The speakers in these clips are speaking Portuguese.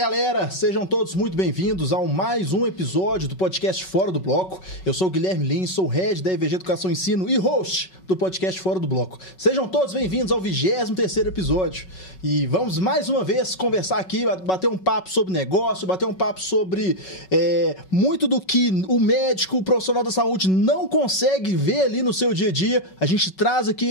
galera, sejam todos muito bem-vindos a mais um episódio do podcast Fora do Bloco. Eu sou o Guilherme Lins, sou head da EVG Educação e Ensino e host do podcast Fora do Bloco. Sejam todos bem-vindos ao 23 episódio. E vamos mais uma vez conversar aqui, bater um papo sobre negócio, bater um papo sobre é, muito do que o médico, o profissional da saúde não consegue ver ali no seu dia a dia. A gente traz aqui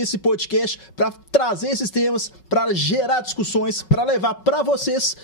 esse podcast para trazer esses temas, para gerar discussões, para levar para vocês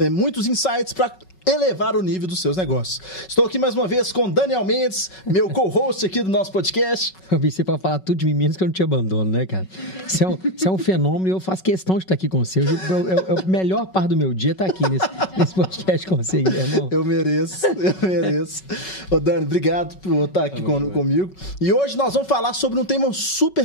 né, muitos insights para elevar o nível dos seus negócios. Estou aqui mais uma vez com Daniel Mendes, meu co-host aqui do nosso podcast. Eu você para falar tudo de mim, menos que eu não te abandono, né, cara? Isso é um, isso é um fenômeno e eu faço questão de estar aqui com você. a melhor parte do meu dia está aqui nesse, nesse, podcast com você, irmão. Eu mereço, eu mereço. Ô, Dani, obrigado por estar aqui com, comigo. E hoje nós vamos falar sobre um tema super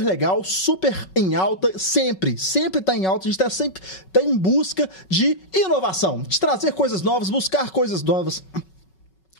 legal, super em alta, sempre, sempre está em alta. A gente está sempre tá em busca de inovação, de trazer coisas novas, buscar coisas novas.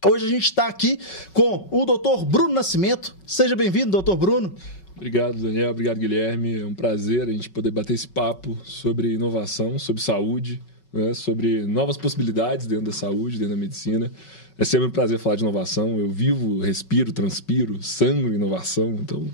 Hoje a gente está aqui com o doutor Bruno Nascimento. Seja bem-vindo, doutor Bruno. Obrigado, Daniel. Obrigado, Guilherme. É um prazer a gente poder bater esse papo sobre inovação, sobre saúde, né? sobre novas possibilidades dentro da saúde, dentro da medicina. É sempre um prazer falar de inovação. Eu vivo, respiro, transpiro, sangue inovação. Então,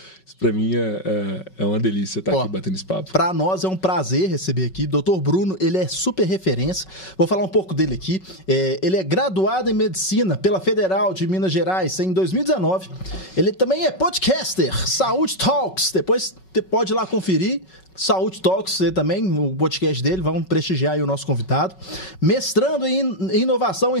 isso para mim é, é, é, uma delícia estar Ó, aqui batendo esse papo. Para nós é um prazer receber aqui. Doutor Bruno, ele é super referência. Vou falar um pouco dele aqui. É, ele é graduado em medicina pela Federal de Minas Gerais em 2019. Ele também é podcaster, Saúde Talks. Depois você pode ir lá conferir. Saúde Talks também, o podcast dele, vamos prestigiar o nosso convidado. Mestrando em inovação em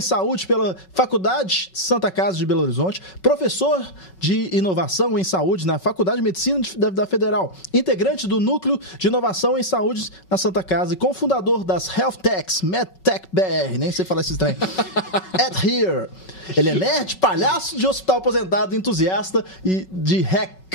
saúde pela Faculdade Santa Casa de Belo Horizonte, professor de inovação em saúde na Faculdade de Medicina da Federal, integrante do Núcleo de Inovação em Saúde na Santa Casa e cofundador das Health Techs, MedTech BR, nem sei falar esse trem. At Here. Ele é nerd, palhaço de hospital aposentado, entusiasta e de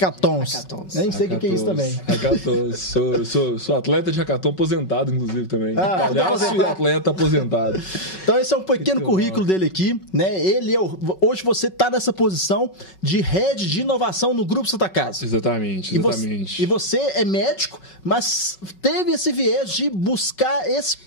hackathons. hackathons. Nem sei o que é isso também. Hackathons. Sou, sou, sou atleta de hackathon aposentado, inclusive, também. Ah, palhaço e atleta aposentado. Então esse é um pequeno currículo dele aqui, né? Ele é o, hoje você está nessa posição de head de inovação no Grupo Santa Casa. Exatamente, exatamente. E você, e você é médico, mas teve esse viés de buscar esse...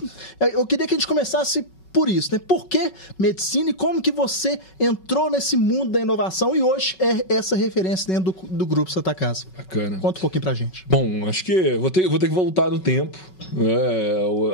Eu queria que a gente começasse por isso, né? Por que medicina e como que você entrou nesse mundo da inovação e hoje é essa referência dentro do, do Grupo Santa Casa? Bacana. Conta um pouquinho pra gente. Bom, acho que vou ter, vou ter que voltar no tempo. Né?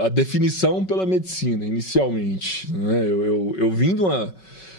A definição pela medicina, inicialmente. Né? Eu, eu, eu vim de uma,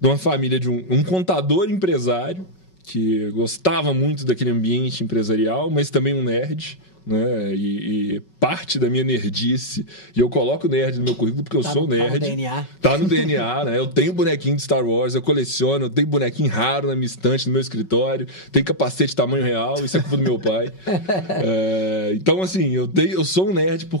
de uma família de um, um contador empresário que gostava muito daquele ambiente empresarial, mas também um nerd né? E, e, parte da minha nerdice, e eu coloco nerd no meu currículo porque eu tá, sou nerd. Tá no DNA. Tá no DNA, né? Eu tenho bonequinho de Star Wars, eu coleciono, eu tenho bonequinho raro na minha estante, no meu escritório, tem capacete tamanho real, isso é culpa do meu pai. É, então, assim, eu, dei, eu sou um nerd por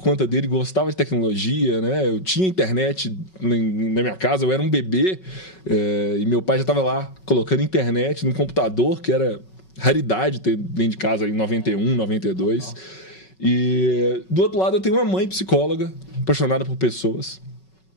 conta dele, gostava de tecnologia, né? Eu tinha internet na, na minha casa, eu era um bebê, é, e meu pai já estava lá colocando internet no computador, que era raridade ter dentro de casa em 91, 92. E do outro lado eu tenho uma mãe psicóloga, apaixonada por pessoas.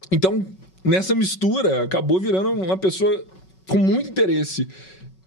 Então, nessa mistura, acabou virando uma pessoa com muito interesse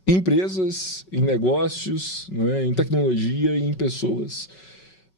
em empresas, em negócios, né, em tecnologia e em pessoas.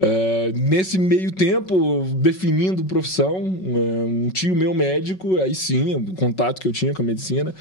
Uh, nesse meio tempo, definindo profissão, um tio meu médico, aí sim, o contato que eu tinha com a medicina,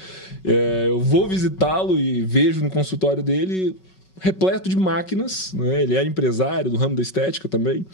uh, eu vou visitá-lo e vejo no consultório dele repleto de máquinas, né? ele é empresário do ramo da estética também.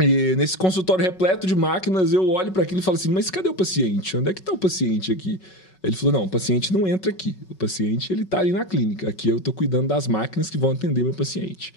E nesse consultório repleto de máquinas, eu olho para aquilo e falo assim: mas cadê o paciente? Onde é que está o paciente aqui? Ele falou: não, o paciente não entra aqui. O paciente ele está ali na clínica. Aqui eu estou cuidando das máquinas que vão atender meu paciente.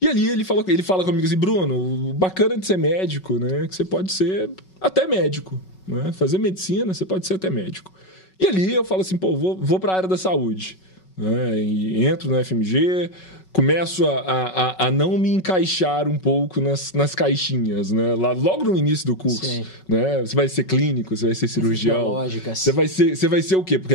E ali ele fala, ele fala comigo assim, Bruno, bacana de ser médico, né? Que você pode ser até médico, né? Fazer medicina, você pode ser até médico. E ali eu falo assim, pô, vou, vou para a área da saúde. Né? E entro no FMG, começo a, a, a, não me encaixar um pouco nas, nas caixinhas, né? Lá, logo no início do curso, Sim. né? Você vai ser clínico, você vai ser cirurgião, você vai ser, você vai ser o quê? Porque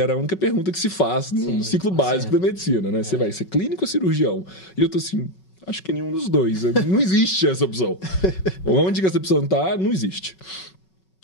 era a única pergunta que se faz no Sim, ciclo básico da medicina, né? É. Você vai ser clínico ou cirurgião? E eu tô assim, Acho que nenhum dos dois. Não existe essa opção. Onde que essa opção está, não existe.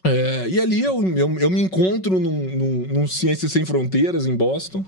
É, e ali eu, eu, eu me encontro num, num, num, Ciências Sem Fronteiras, em Boston.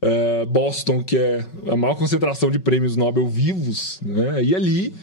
É, Boston, que é a maior concentração de prêmios Nobel vivos. Né? E ali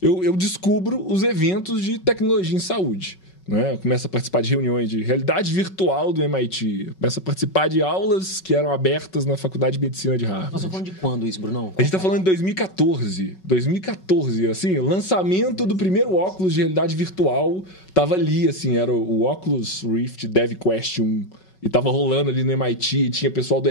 eu, eu descubro os eventos de tecnologia em saúde. Né? Eu começo a participar de reuniões de realidade virtual do MIT. Eu começo a participar de aulas que eram abertas na Faculdade de Medicina de Harvard. Nós estamos falando de quando isso, Brunão? A gente tá falando de 2014. 2014, assim, o lançamento do primeiro óculos de realidade virtual tava ali, assim, era o Oculus Rift Dev Quest 1. E tava rolando ali no MIT, tinha pessoal do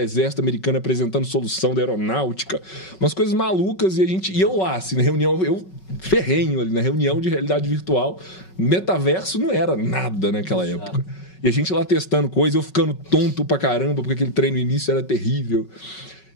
exército americano apresentando solução da aeronáutica, umas coisas malucas, e a gente. E eu lá, assim, na reunião, eu ferrenho ali, na reunião de realidade virtual. Metaverso não era nada naquela época. E a gente lá testando coisa, eu ficando tonto pra caramba, porque aquele treino no início era terrível.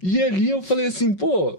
E ali eu falei assim, pô,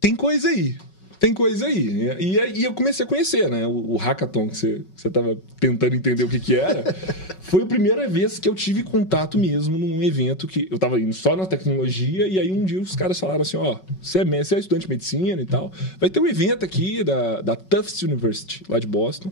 tem coisa aí. Tem coisa aí. E, e, e eu comecei a conhecer, né? O, o hackathon que você, que você tava tentando entender o que que era. foi a primeira vez que eu tive contato mesmo num evento que eu tava indo só na tecnologia e aí um dia os caras falaram assim, ó, você é, você é estudante de medicina e tal, vai ter um evento aqui da, da Tufts University, lá de Boston,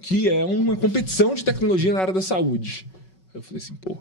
que é uma competição de tecnologia na área da saúde. Eu falei assim, pô,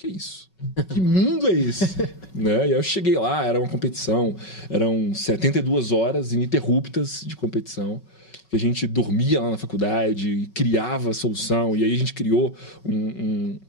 que isso? Que mundo é esse? né? E eu cheguei lá, era uma competição, eram 72 horas ininterruptas de competição. Que a gente dormia lá na faculdade, criava solução, e aí a gente criou um. um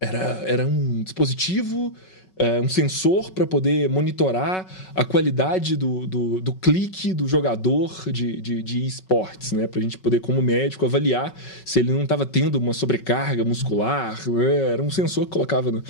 era, era um dispositivo é, um sensor para poder monitorar a qualidade do, do, do clique do jogador de, de, de esportes, né? Para a gente poder, como médico, avaliar se ele não estava tendo uma sobrecarga muscular. Né? Era um sensor que colocava no,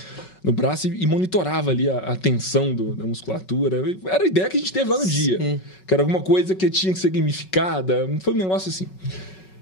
no braço e, e, monitorava ali a, a tensão do, da musculatura. Era a ideia que a gente teve lá no dia. Sim. Que era alguma coisa que tinha que ser gamificada. Foi um negócio assim.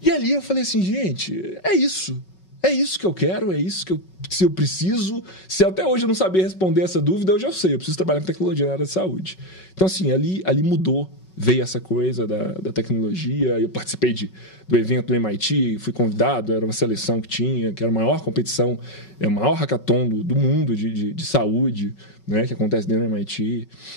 E ali eu falei assim, gente, é isso. É isso que eu quero, é isso que eu, se eu preciso. Se até hoje eu não saber responder essa dúvida, eu já sei. Eu preciso trabalhar com tecnologia na área de saúde. Então, assim, ali, ali mudou. Veio essa coisa da, da tecnologia. Eu participei de, do evento do MIT, fui convidado, era uma seleção que tinha, que era a maior competição, é o maior hackathon do, do mundo de, de, de, saúde, né, que acontece dentro do MIT.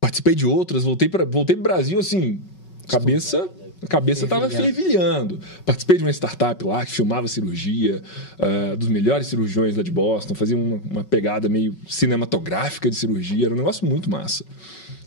Participei de outras, voltei para voltei o Brasil, assim, cabeça a cabeça estava fervilhando. Participei de uma startup lá que filmava cirurgia, uh, dos melhores cirurgiões lá de Boston, fazia uma, uma, pegada meio cinematográfica de cirurgia, era um negócio muito massa.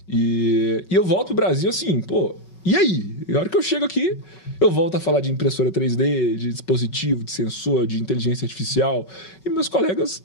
E, e eu volto pro Brasil assim, pô, e aí? E a hora que eu chego aqui, eu volto a falar de impressora 3D, de dispositivo, de sensor, de inteligência artificial, e meus colegas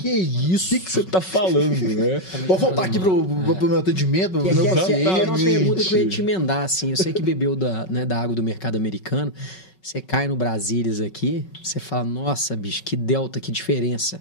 que isso? O que, você está falando, né? Vou voltar aqui pro, pro, pro meu atendimento. E, meu essa, é uma pergunta que eu ia te emendar, assim. Eu sei que bebeu da, né, da água do mercado americano. Você cai no Brasílias aqui, você fala, nossa, bicho, que delta, que diferença.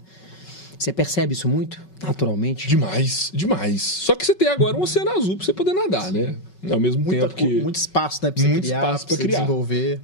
Você percebe isso muito, naturalmente? Demais, demais. Só que você tem agora um oceano azul para você poder nadar, né? Ao mesmo Muita, tempo que... Muito espaço, né? Pra você muito criar, espaço para criar. desenvolver.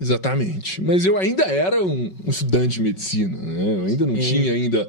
Exatamente. Mas eu ainda era um, um estudante de medicina, né? Eu ainda não é. tinha ainda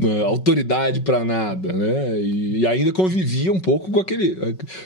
uh, autoridade para nada, né? E, e, ainda convivia um pouco com aquele,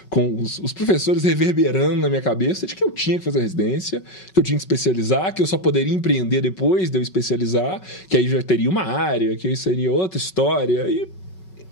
com os, os, professores reverberando na minha cabeça de que eu tinha que fazer residência, que eu tinha que especializar, que eu só poderia empreender depois de eu especializar, que aí já teria uma área, que aí seria outra história e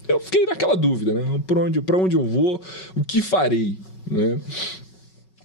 eu fiquei naquela dúvida, né? Para onde, para onde eu vou, o que farei, né?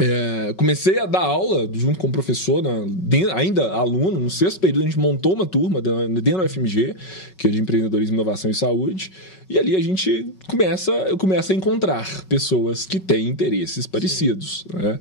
É, comecei a dar aula junto com o professor, na, dentro, ainda aluno, no sexto período, a gente montou uma turma dentro da UFMG, que é de empreendedorismo, inovação e saúde, e ali a gente começa, começa a encontrar pessoas que têm interesses parecidos. Né?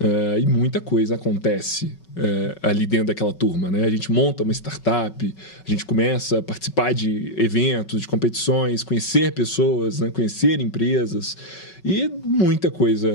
É, e muita coisa acontece é, ali dentro daquela turma. Né? A gente monta uma startup, a gente começa a participar de eventos, de competições, conhecer pessoas, né? conhecer empresas. E muita coisa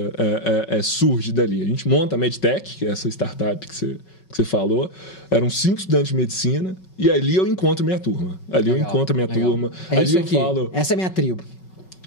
é, surge dali. A gente monta a MedTech, que é essa startup que você, que você falou. Eram cinco estudantes de medicina. E ali eu encontro minha turma. Ali legal, eu encontro minha legal. turma. É ali eu aqui. falo. Essa é minha tribo.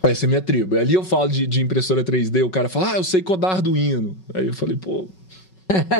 Essa é minha tribo. Ali eu falo de, de impressora 3D, o cara fala, ah, eu sei codar Arduino. Aí eu falei, pô,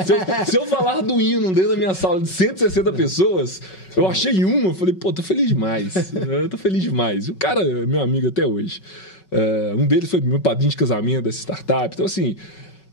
se eu, se eu, falar Arduino dentro da minha sala de 160 pessoas, eu achei uma, eu falei, pô, tô feliz demais. Eu tô feliz demais. O cara é meu amigo até hoje. Uh, um deles foi meu padrinho de casamento dessa startup. Então, assim,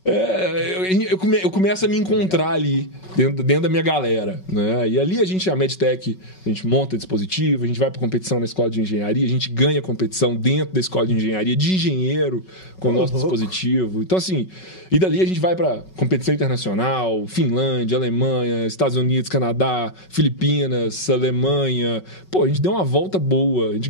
é, eu, come, eu, começo a me encontrar ali, dentro, dentro da minha galera. Né? E ali a gente, a MedTech, a gente monta dispositivo, a gente vai para competição na escola de engenharia, a gente ganha competição dentro da escola de engenharia de engenheiro com o nosso uhum. dispositivo. Então, assim, e dali a gente vai para competição internacional, Finlândia, Alemanha, Estados Unidos, Canadá, Filipinas, Alemanha. Pô, a gente deu uma volta boa. A gente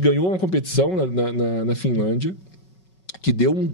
ganhou uma competição na, na, na Finlândia, que deu um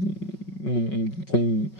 um, um, um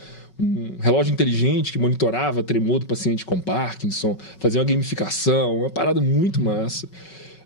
relógio inteligente que monitorava tremor do paciente com Parkinson, fazia uma gamificação, uma parada muito massa.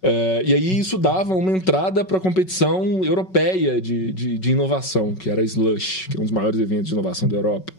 É, e aí isso dava uma entrada para a competição europeia de, de, de, inovação, que era a Slush, que é um dos maiores eventos de inovação da Europa.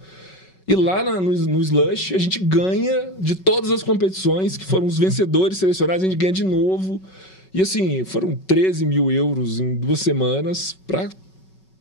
E lá na, no, no Slush a gente ganha de todas as competições que foram os vencedores selecionados, a gente ganha de novo. E assim, foram 13 mil euros em duas semanas para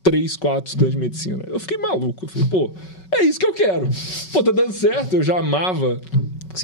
três, quatro estudantes de medicina. Eu fiquei maluco. Eu falei, pô, é isso que eu quero. Pô, tá dando certo. Eu já amava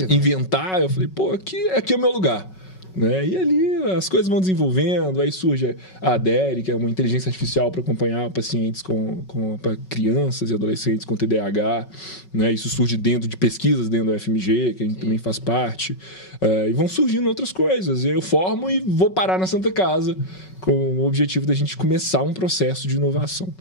inventar. Eu falei, pô, aqui, aqui é o meu lugar. Né? E ali as coisas vão desenvolvendo, aí surge a ADERE, que é uma inteligência artificial para acompanhar pacientes com, com crianças e adolescentes com TDAH. Né? Isso surge dentro de pesquisas dentro do FMG, que a gente Sim. também faz parte. Uh, e vão surgindo outras coisas. Eu formo e vou parar na Santa Casa com o objetivo da gente começar um processo de inovação.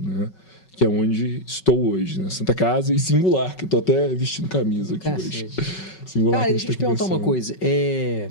Né? Que é onde estou hoje, na Santa Casa, e singular, que eu estou até vestindo camisa aqui hoje. Singular Cara, deixa eu te perguntar uma coisa. É...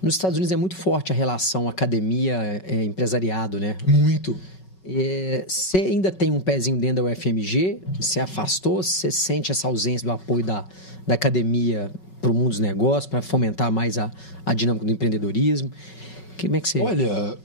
Nos Estados Unidos é muito forte a relação academia-empresariado, é, né? Muito. É, você ainda tem um pezinho dentro da UFMG? Você afastou? Você sente essa ausência do apoio da, da academia para o mundo dos negócios, para fomentar mais a, a dinâmica do empreendedorismo? Como é que você... Olha,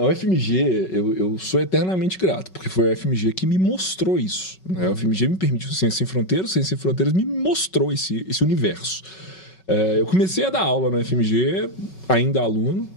a UFMG, eu, eu sou eternamente grato, porque foi a UFMG que me mostrou isso. Né? A UFMG me permitiu Ciência Sem Fronteiras, Ciência Sem Fronteiras me mostrou esse, esse universo. É, eu comecei a dar aula na UFMG, ainda aluno,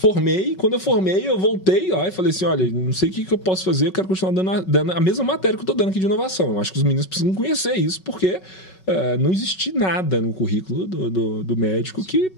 formei, quando eu formei, eu voltei lá e falei assim, olha, não sei o que, que eu posso fazer, eu quero continuar dando a, dando a mesma matéria que eu estou dando aqui de inovação. Eu acho que os meninos precisam conhecer isso, porque é, não existe nada no currículo do, do, do médico que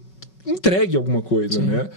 entregue alguma coisa, Sim. né?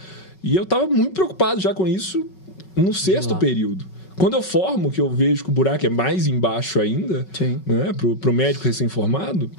E eu estava muito preocupado já com isso no sexto período. Quando eu formo, que eu vejo que o buraco é mais embaixo ainda, Sim. né, pro, pro médico recém-formado,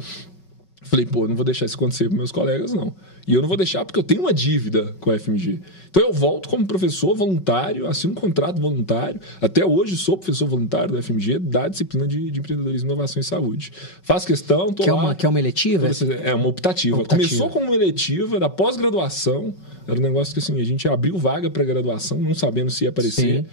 falei, pô, não vou deixar isso acontecer para meus colegas, não. E eu não vou deixar porque eu tenho uma dívida com a FMG. Então eu volto como professor voluntário, assino um contrato voluntário. Até hoje sou professor voluntário da FMG da disciplina de, de empreendedorismo, inovação e saúde. Faço questão, tô que lá. É uma, que é uma eletiva? É uma optativa. optativa. Começou como uma eletiva da pós-graduação. Era um negócio que assim, a gente abriu vaga para graduação, não sabendo se ia aparecer. Sim.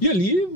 E ali.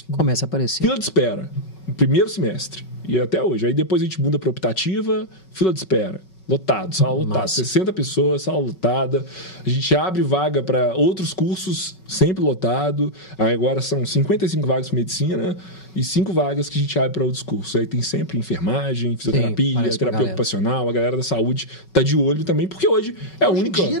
Começa a aparecer. Fila de espera, no primeiro semestre. E até hoje. Aí depois a gente muda para optativa, fila de espera. Lotado, sala lotada. 60 pessoas, sala lotada. A gente abre vaga para outros cursos, sempre lotado. Agora são 55 vagas para medicina e 5 vagas que a gente abre para outros cursos. Aí tem sempre enfermagem, fisioterapia, Sim, terapia ocupacional. A galera da saúde tá de olho também, porque hoje é a única. Hoje em dia,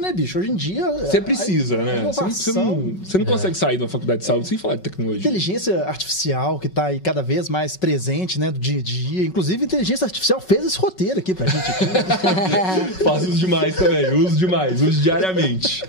né, bicho? Hoje em dia. Você precisa, né? Você não, você não, você não consegue sair de uma faculdade de saúde sem falar de tecnologia. Inteligência artificial que está aí cada vez mais presente, né, do dia a dia. Inclusive, a inteligência artificial fez esse roteiro aqui pra gente. Aqui. Faço uso demais também, uso demais, uso diariamente.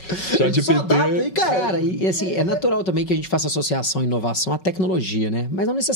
GPT. cara, e assim, é natural também que a gente faça associação inovação à tecnologia, né? Mas não necessariamente,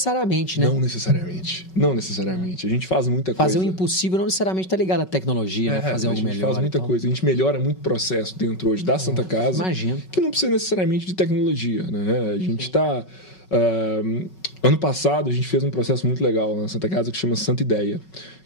né? Não necessariamente. Não necessariamente. A gente faz muita coisa. Fazer o impossível não necessariamente está ligado à tecnologia, né? é, né? Fazer algo melhor. A gente faz muita então. coisa. A gente melhora muito processo dentro hoje da Santa Casa. Imagina. Que não precisa necessariamente de tecnologia, né? A gente está Uh, ano passado a gente fez um processo muito legal na Santa Casa que chama Santa Ideia,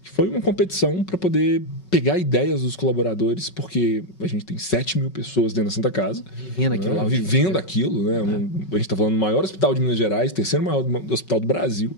foi uma competição para poder pegar ideias dos colaboradores, porque a gente tem 7 mil pessoas dentro da Santa Casa. Vivendo aquilo. Né? Vivendo aquilo, né? É. Um, a gente está falando do maior hospital de Minas Gerais, terceiro maior hospital do Brasil.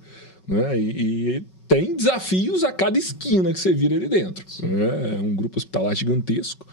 Né? E, e, tem desafios a cada esquina que você vira ali dentro. Né? É um grupo hospitalar gigantesco.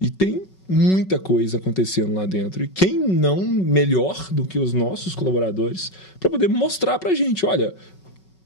E tem muita coisa acontecendo lá dentro. E quem não melhor do que os nossos colaboradores para poder mostrar para a gente, olha,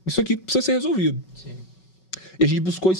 isso aqui precisa ser resolvido. Sim. E a gente buscou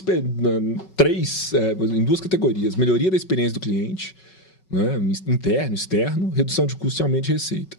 três, é, em duas categorias: melhoria da experiência do cliente, né, interno, externo, redução de custo e aumento de receita.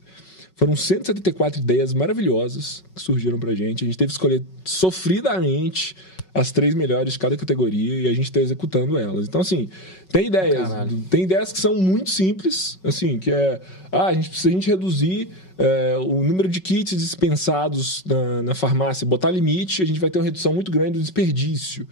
Foram 174 ideias maravilhosas que surgiram para a gente. A gente teve que escolher sofridamente as três melhores de cada categoria e a gente está executando elas. Então, assim, tem ideias. Caralho. Tem ideias que são muito simples, assim, que é. Ah, a gente, se a gente reduzir é, o número de kits dispensados na, na farmácia, botar limite, a gente vai ter uma redução muito grande do desperdício.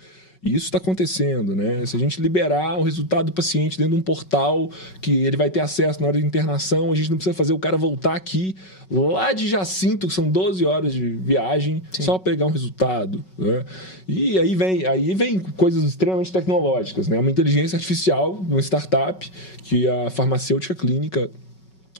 E isso está acontecendo, né? Se a gente liberar o resultado do paciente dentro de um portal que ele vai ter acesso na hora de internação, a gente não precisa fazer o cara voltar aqui lá de Jacinto, que são 12 horas de viagem, Sim. só pegar um resultado. Né? E aí vem, aí vem coisas extremamente tecnológicas, né? Uma inteligência artificial, uma startup que a farmacêutica clínica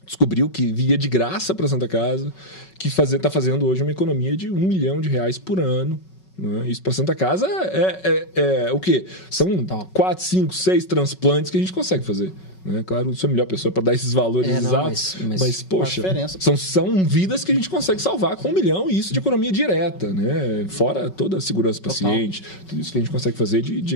descobriu que via de graça para Santa Casa, que está fazendo hoje uma economia de um milhão de reais por ano. Né? Isso para Santa Casa é, é, é, é, o quê? São quatro, cinco, seis transplantes que a gente consegue fazer. Né? Claro, eu sou a melhor pessoa para dar esses valores é, não, exatos, mas, mas, mas poxa, são, são vidas que a gente consegue salvar com um milhão e isso de economia direta, né? fora toda a segurança do paciente, tudo isso que a gente consegue fazer de, de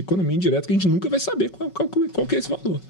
economia indireta que a gente nunca vai saber qual, qual, qual é esse valor.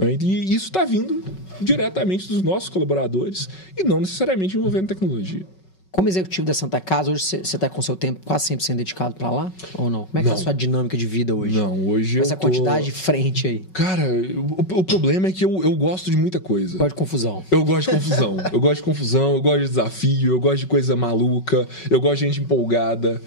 Né? E isso está vindo diretamente dos nossos colaboradores e não necessariamente envolvendo tecnologia. Como executivo da Santa Casa, hoje você está com seu tempo quase 100% dedicado para lá? Ou não? Como é que não. é a sua dinâmica de vida hoje? Não, hoje Essa quantidade de frente aí. Cara, o, o, problema é que eu, eu gosto de muita coisa. Gosto de confusão. Eu gosto de confusão. eu gosto de confusão, eu gosto de desafio, eu gosto de coisa maluca, eu gosto de gente empolgada.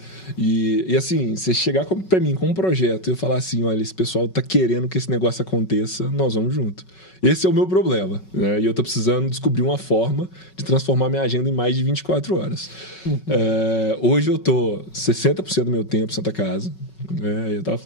E, e assim, você chegar para mim com um projeto e eu falar assim, olha, esse pessoal tá querendo que esse negócio aconteça, nós vamos junto. Esse é o meu problema. Né? E eu estou precisando descobrir uma forma de transformar minha agenda em mais de 24 horas. Uhum. É, hoje eu estou 60% do meu tempo em Santa Casa. Né? Eu estava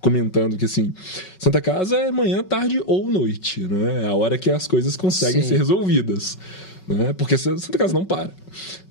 comentando que assim, Santa Casa é manhã, tarde ou noite. Né? É a hora que as coisas conseguem Sim. ser resolvidas. Né? Porque Santa Casa não para.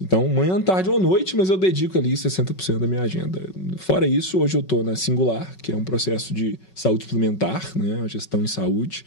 Então, manhã, tarde ou noite, mas eu dedico ali 60% da minha agenda. Fora isso, hoje eu estou na Singular, que é um processo de saúde suplementar, né? a gestão em saúde.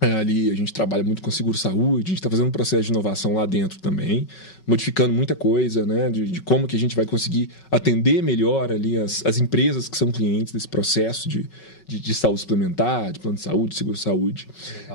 É, ali a gente trabalha muito com seguro-saúde, a gente está fazendo um processo de inovação lá dentro também, modificando muita coisa, né, de, de, como que a gente vai conseguir atender melhor ali as, as empresas que são clientes desse processo de, de, de saúde suplementar, de plano de saúde, seguro-saúde.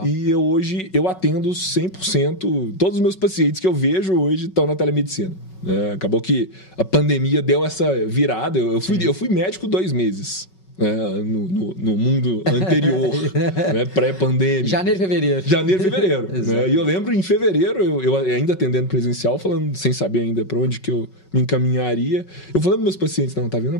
E eu, hoje eu atendo 100%, todos os meus pacientes que eu vejo hoje estão na telemedicina. É, acabou que a pandemia deu essa virada, eu, eu fui, eu fui médico dois meses né, no, no, no, mundo anterior, né, pré-pandemia. Janeiro e fevereiro. Janeiro e fevereiro. né? E eu lembro em fevereiro, eu, eu, ainda atendendo presencial, falando, sem saber ainda para onde que eu me encaminharia. Eu falando para meus pacientes, não, tá vindo uma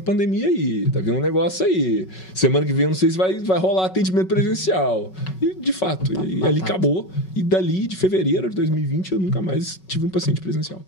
pandemia aí, tá vindo um negócio aí. Semana que vem, não sei se vai, vai rolar atendimento presencial. E, de fato, e, ali acabou. E dali, de fevereiro de 2020, eu nunca mais tive um paciente presencial.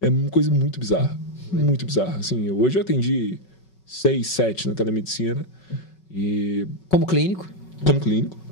É uma coisa muito bizarra. Muito bizarra. Assim, hoje eu atendi seis, sete na telemedicina. E... Como clínico? Como clínico.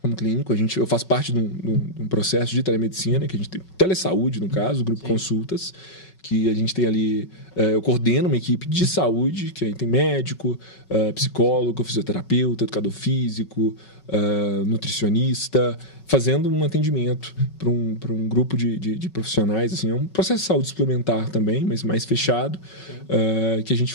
Como clínico, a gente, eu faço parte de um, de um processo de telemedicina, que a gente tem telesaúde, no caso, o grupo Sim. Consultas, que a gente tem ali, é, eu coordeno uma equipe de saúde, que aí tem médico, é, psicólogo, fisioterapeuta, educador físico, é, nutricionista, fazendo um atendimento para um, um grupo de, de, de, profissionais. Assim, é um processo de saúde suplementar também, mas mais fechado, uh, que a gente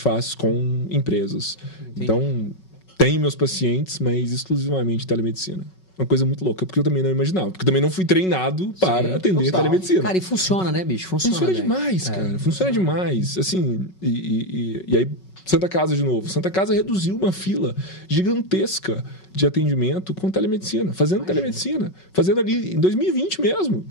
faz com empresas. Então, tem meus pacientes, mas exclusivamente telemedicina uma coisa muito louca, porque eu também não imaginava, porque eu também não fui treinado para Sim, atender total. telemedicina. Cara, e funciona, né, bicho? Funciona, funciona demais, é. cara. Funciona demais. Assim, e, e, e, aí, Santa Casa de novo. Santa Casa reduziu uma fila gigantesca de atendimento com telemedicina, fazendo Imagina. telemedicina, fazendo ali em 2020 mesmo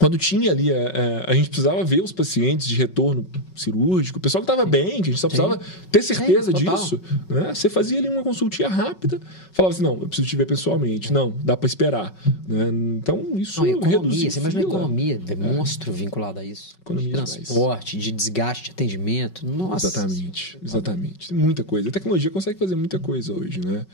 quando tinha ali, a, é, a, é, a, gente precisava ver os pacientes de retorno cirúrgico, o pessoal que estava bem, que a gente só precisava Sim. ter certeza disso. Né? Você fazia ali uma consultinha rápida, falava assim: não, eu preciso te ver pessoalmente. Não, dá para esperar. Né? Então, isso. Não, economia, você imagina a economia, é monstro vinculado a isso. Economia de transporte, de desgaste, de atendimento. Nossa. Exatamente, exatamente. Muita coisa. A tecnologia consegue fazer muita coisa hoje, né?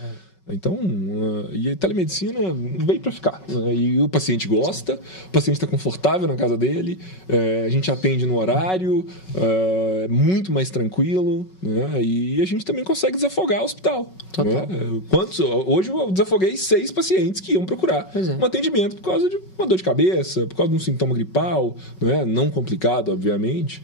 É. Então, uh, e a telemedicina veio para ficar. Né? E o paciente gosta, o paciente está confortável na casa dele, uh, a gente atende no horário, uh, muito mais tranquilo, né? e a gente também consegue desafogar o hospital. Né? Quantos, hoje eu desafoguei seis pacientes que iam procurar é. um atendimento por causa de uma dor de cabeça, por causa de um sintoma gripal, né? não complicado, obviamente.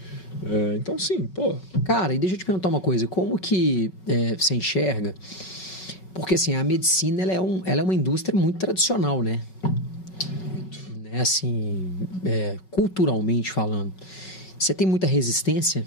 É, então, sim, pô. Cara, e deixa eu te perguntar uma coisa: como que é, você enxerga? Porque, assim, a medicina ela é, um, ela é uma indústria muito tradicional, né? Muito. Né? Assim, é, culturalmente falando. Você tem muita resistência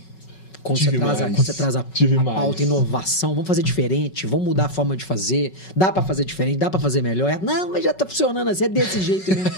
quando, você traz, a, quando você traz a, a pauta, inovação, vamos fazer diferente, vamos mudar a forma de fazer, dá para fazer diferente, dá para fazer melhor. Não, mas já tá funcionando assim, é desse jeito mesmo.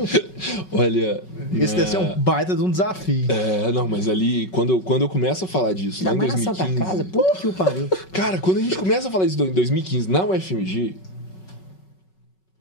Olha. Esse é... deve ser um é, baita de um desafio. É, não, mas ali, quando eu, quando eu começo a falar disso. Ainda mais 2015, na Santa Casa, puta que o pariu. Cara, quando a gente começa a falar isso em 2015 na UFMG,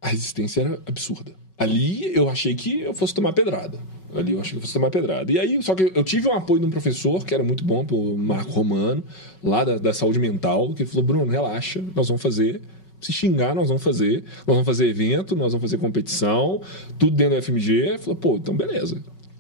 a resistência era absurda. Ali eu achei que eu fosse tomar pedrada. Ali eu achei que eu fosse tomar pedrada. E aí, só que eu tive um apoio de um professor que era muito bom, o Marco Romano, lá da, da saúde mental, que ele falou: Bruno, relaxa, nós vamos fazer Se xingar, nós vamos fazer. Nós vamos fazer evento, nós vamos fazer competição, tudo dentro do FMG. Falou, pô, então beleza.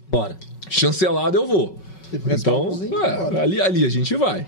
Bora. Chancelado eu vou. Então, é, ali, ali a gente vai.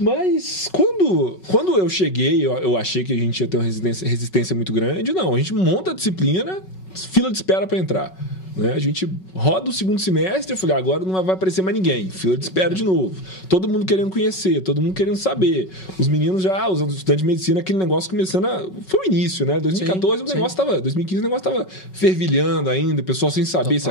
Mas quando, quando eu cheguei, eu, eu achei que a gente ia ter uma resistência, resistência muito grande. Não, a gente monta a disciplina, fila de espera para entrar. Né? A gente roda o segundo semestre, eu falei, agora não vai aparecer mais ninguém, fila de espera de novo. Todo mundo querendo conhecer, todo mundo querendo saber. Os meninos já, os estudantes de medicina, aquele negócio começando a. Foi o início, né? 2014 sim, o negócio estava. 2015 o negócio estava fervilhando ainda, o pessoal sem saber Total. se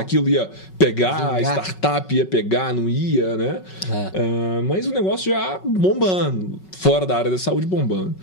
aquilo ia pegar, a startup ia pegar, não ia, né? É. Uh, mas o negócio já bombando, fora da área da saúde bombando.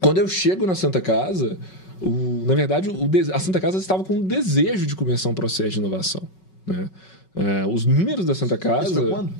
Quando eu chego na Santa Casa, o, na verdade, o, a Santa Casa estava com um desejo de começar um processo de inovação. Né? É, os números da Santa Casa. Isso quando?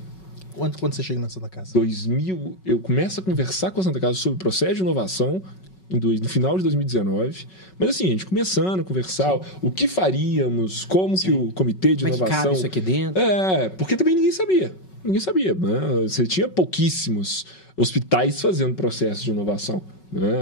quando? Quando você chega na Santa Casa? 2000, eu começo a conversar com a Santa Casa sobre o processo de inovação no final de 2019. Mas assim, a gente começando a conversar Sim. o que faríamos, como Sim. que o comitê de Como inovação. É que cabe isso aqui dentro? É, porque também ninguém sabia. Ninguém sabia. Né? Você tinha pouquíssimos hospitais fazendo processo de inovação. Né?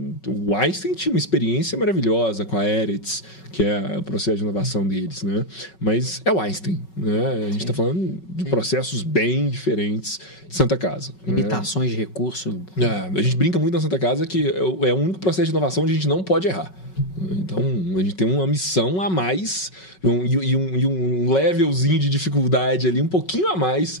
O Einstein tinha uma experiência maravilhosa com a Eretz, que é o processo de inovação deles, né? mas é o Einstein. Né? A gente está falando de processos bem diferentes de Santa Casa. Né? Limitações né? de recurso. É, a gente brinca muito na Santa Casa que é o único processo de inovação onde a gente não pode errar. Então, a gente tem uma missão a mais um, e, um, e um levelzinho de dificuldade ali, um pouquinho a mais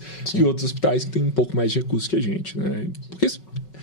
Sim. que outros hospitais que têm um pouco mais de recursos que a gente. Né? Porque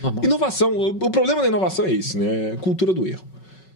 Normal. Inovação, o, o problema da inovação é esse, né? Cultura do erro.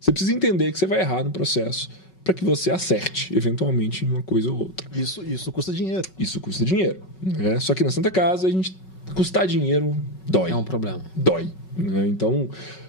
Você precisa entender que você vai errar no processo para que você acerte, eventualmente, em uma coisa ou outra. Isso, isso custa dinheiro. Isso custa dinheiro. Né? Só que na Santa Casa, a gente custar dinheiro dói. É um problema. Dói. Né? Então,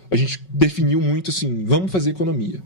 a gente definiu muito assim: vamos fazer economia.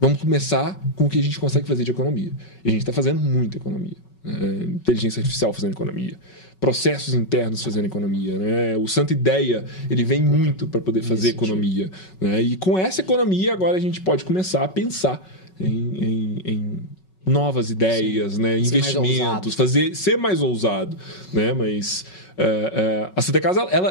Vamos começar com o que a gente consegue fazer de economia. E a gente está fazendo muita economia. Né? Inteligência artificial fazendo economia processos internos fazendo economia. Né? O Santa Ideia ele vem muito para poder fazer economia. Né? E com essa economia, agora a gente pode começar a pensar em, em, em novas ideias, né? investimentos, fazer ser mais ousado. Né? Mas é, é, a Santa Casa ela,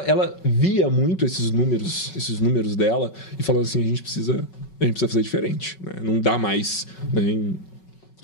ela via muito esses números, esses números dela e falando assim a gente precisa a gente precisa fazer diferente, né? não dá mais. Né?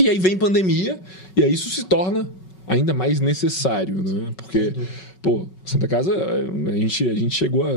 E aí vem pandemia e aí isso se torna ainda mais necessário, né? Porque, pô, Santa Casa, a gente, a gente chegou a,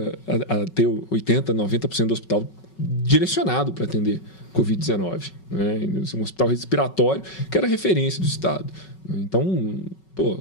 a, a ter 80%, 90% do hospital direcionado para atender Covid-19. Né? Um hospital respiratório que era referência do Estado. Então, pô,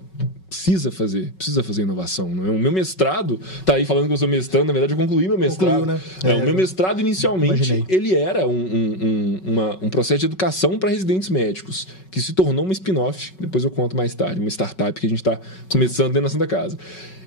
precisa fazer, precisa fazer inovação. Não é? O meu mestrado, tá aí falando que eu sou mestrando, na verdade eu concluí meu mestrado. Concluiu, né? é, é, o meu mestrado, inicialmente, ele era um, um, uma, um processo de educação para residentes médicos, que se tornou uma spin-off, depois eu conto mais tarde, uma startup que a gente está começando dentro da Santa Casa.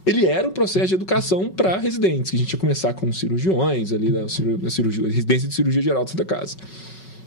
Ele era um processo de educação para residentes, que a gente ia começar com cirurgiões ali na, na cirurgia, residência de cirurgia geral da Santa Casa.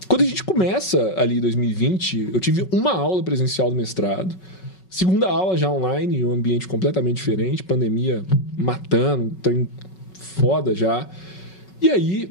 Quando a gente começa ali em 2020, eu tive uma aula presencial do mestrado, Segunda aula já online, um ambiente completamente diferente, pandemia matando, tem foda já. E aí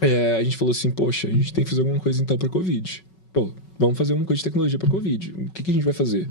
é, a gente falou assim, poxa, a gente tem que fazer alguma coisa então para Covid. Pô, vamos fazer alguma coisa de tecnologia para Covid. O que, que, a gente vai fazer?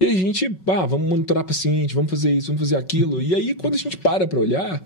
E a gente, ah, vamos monitorar paciente, vamos fazer isso, vamos fazer aquilo. E aí, quando a gente para para olhar,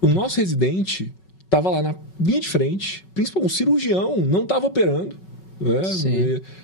o nosso residente estava lá na linha de frente, principalmente o cirurgião não estava operando. Né?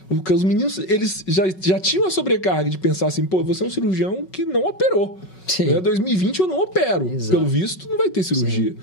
Porque os meninos eles já, já tinham a sobrecarga de pensar assim, pô, você é um cirurgião que não operou. Sim. Né? 2020 eu não opero. Exato. Pelo visto, não vai ter cirurgia. Sim.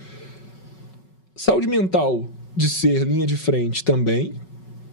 Saúde mental de ser linha de frente também,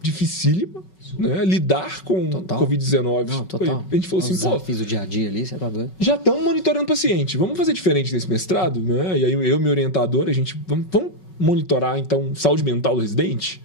dificílima. Né? Lidar com Covid-19. A gente falou assim, pô. Fiz o dia a dia ali, você tá doido. Já estão monitorando paciente. Vamos fazer diferente nesse mestrado, né? E aí eu e meu orientador, a gente. Vamos, vamos monitorar, então, saúde mental do residente?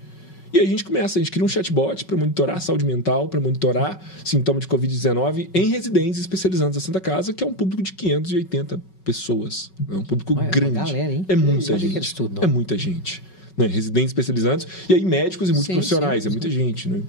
E aí a gente começa, a gente cria um chatbot para monitorar a saúde mental, para monitorar sintomas de Covid-19 em residências especializantes da Santa Casa, que é um público de 580 pessoas. É um público Olha, grande. É, galera, hein? é muita gente. É muita gente. Né? Residentes especializantes, e aí médicos e muitos sim, profissionais, sim, é muita gente. Né?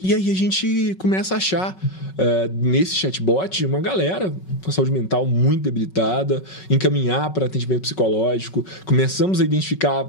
E aí a gente começa a achar uh, nesse chatbot uma galera com saúde mental muito debilitada, encaminhar para atendimento psicológico. Começamos a identificar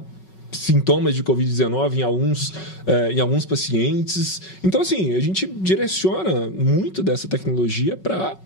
sintomas de Covid-19 em alguns, eh, em alguns pacientes. Então, assim, a gente direciona muito dessa tecnologia para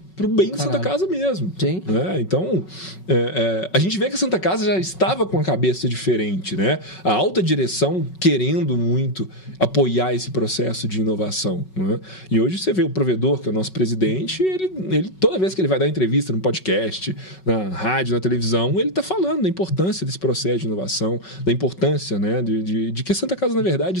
para o bem da Santa Casa mesmo. Sim. Né? Então, é, é, a gente vê que a Santa Casa já estava com a cabeça diferente, né? A alta direção querendo muito apoiar esse processo de inovação. Né? E hoje você vê o provedor, que é o nosso presidente, ele, ele toda vez que ele vai dar entrevista no podcast, na rádio, na televisão, ele está falando da importância desse processo de inovação, da importância né, de, de, de que a Santa Casa, na verdade,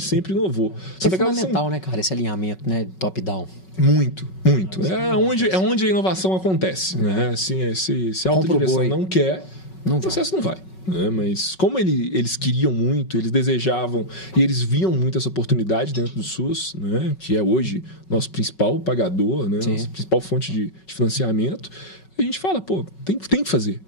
sempre inovou. Isso é Santa fundamental, né, cara? Esse alinhamento, né? Top-down. Muito, muito. É onde, é onde a inovação acontece. Né? Assim, se, se a alta Compra o direção boi. não quer, Não o processo não vai. né? Mas como ele- eles queriam muito, eles desejavam e eles viam muito essa oportunidade dentro do SUS, né? que é hoje nosso principal pagador, né? Sim. nossa principal fonte de, de financiamento, a gente fala, pô, tem, tem que fazer,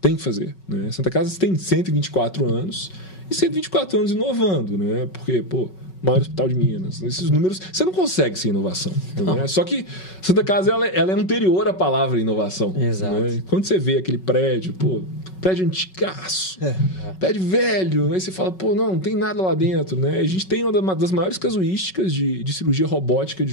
tem que fazer. Né? Santa Casa tem 124 anos e 124 anos inovando, né? porque, pô, maior hospital de Minas. Esses números, você não consegue sem inovação. Né? Só que Santa Casa ela, ela é anterior à palavra inovação. Exato. né? Quando você vê aquele prédio, pô, prédio antigaço, É. prédio velho, aí você fala, pô, não, não tem nada lá dentro, né? A gente tem uma das maiores casuísticas de, de cirurgia robótica de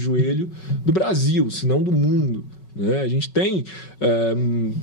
joelho do Brasil, se não do mundo. Né? A gente tem eh,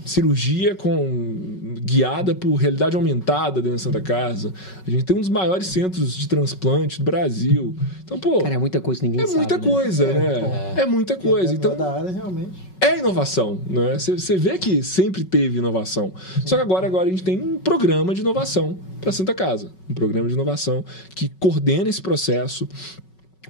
cirurgia com, guiada por realidade aumentada dentro da Santa Casa. A gente tem um dos maiores centros de transplante do Brasil. Então, pô, Cara, é muita coisa que ninguém é sabe. muita né? coisa, né? É muita coisa. Então, da área, realmente. é inovação, né? Você, você vê que sempre teve inovação. Só que agora, agora a gente tem um programa de inovação para Santa Casa, um programa de inovação que coordena esse processo.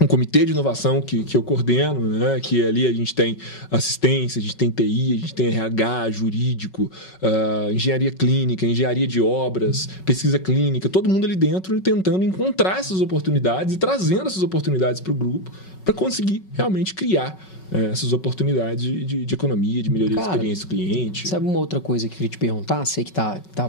Um comitê de inovação que, que eu coordeno, né? que ali a gente tem assistência, a gente tem TI, a gente tem RH, jurídico, ah, engenharia clínica, engenharia de obras, pesquisa clínica, todo mundo ali dentro tentando encontrar essas oportunidades e trazendo essas oportunidades para o grupo para conseguir realmente criar eh, essas oportunidades de, de- economia, de melhoria da Cara, experiência do cliente. Sabe uma outra coisa que eu queria te perguntar? Sei que tá, tá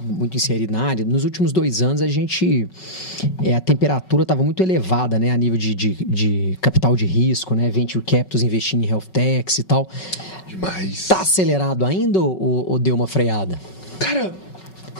muito inserido na área. Nos últimos dois anos, a gente. é, a temperatura estava muito elevada, né? A nível de, de, de capital de risco, né? Venture Capitals investindo em health techs e tal. Demais. Tá acelerado ainda ou, ou deu uma freada? Cara,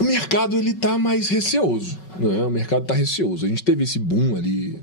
o mercado ele tá mais receoso, né? O mercado tá receoso. A gente teve esse boom ali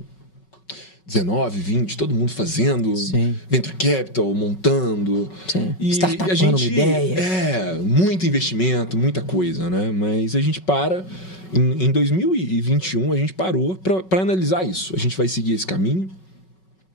19, 20, todo mundo fazendo, Sim. venture capital, montando. Sim. E Startupando a gente uma ideia. é muito investimento, muita coisa, né? Mas a gente para em, em 2021 a gente parou para analisar isso. A gente vai seguir esse caminho.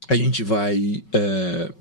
A gente vai é,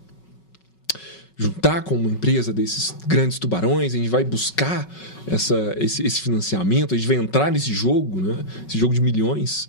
juntar com uma empresa desses grandes tubarões, a gente vai buscar essa, esse, esse financiamento, a gente vai entrar nesse jogo, né? Esse jogo de milhões.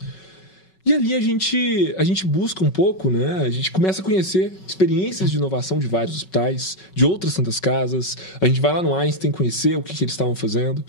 E ali a gente, a gente busca um pouco, né? A gente começa a conhecer experiências de inovação de vários hospitais, de outras santas casas. A gente vai lá no Einstein conhecer o que, que eles estavam fazendo.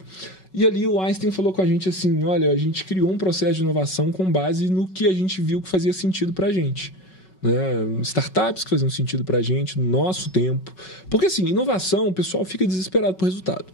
E ali o Einstein falou com a gente assim: olha, a gente criou um processo de inovação com base no que a gente viu que fazia sentido pra gente. Né? Startups que faziam sentido pra gente, no nosso tempo. Porque assim, inovação, o pessoal fica desesperado por resultado.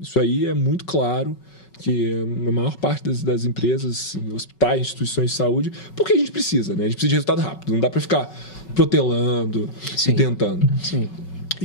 Isso aí é muito claro que a maior parte das, das empresas, hospitais, instituições de saúde, porque a gente precisa, né? A gente precisa de resultado rápido, não dá para ficar protelando Sim. e tentando. Sim.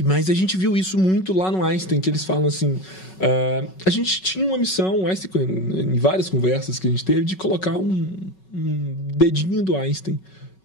Mas a gente viu isso muito lá no Einstein, que eles falam assim: ah, a gente tinha uma missão, Einstein, em várias conversas que a gente teve, de colocar um, um dedinho do Einstein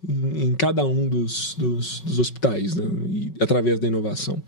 em, em cada um dos, dos, dos hospitais, né? E, através da inovação.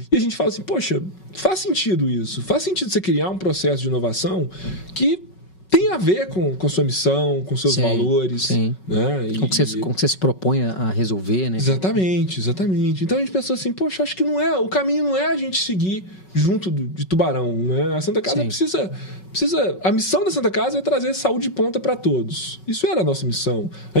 E a gente fala assim: poxa, faz sentido isso, faz sentido você criar um processo de inovação que tem a ver com, com sua missão, com seus Sim, valores. sim. Né? Como que, você, como que você se propõe a resolver, né? Exatamente, exatamente. Então a gente pensou assim, poxa, acho que não é, o caminho não é a gente seguir junto de Tubarão, né? A Santa Casa Sim. precisa, precisa, a missão da Santa Casa é trazer saúde de ponta para todos. Isso era a nossa missão. A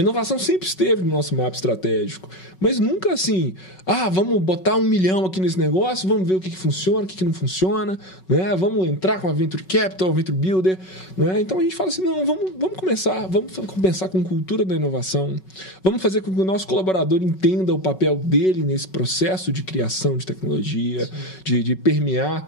inovação sempre esteve no nosso mapa estratégico, mas nunca assim, ah, vamos botar um milhão aqui nesse negócio, vamos ver o que, que funciona, o que, que não funciona, né? Vamos entrar com a Venture Capital, Venture Builder, né? Então a gente fala assim, não, vamos, vamos começar, vamos começar com cultura da inovação, vamos fazer com que o nosso colaborador entenda o papel dele nesse processo de criação de tecnologia, de, de permear a,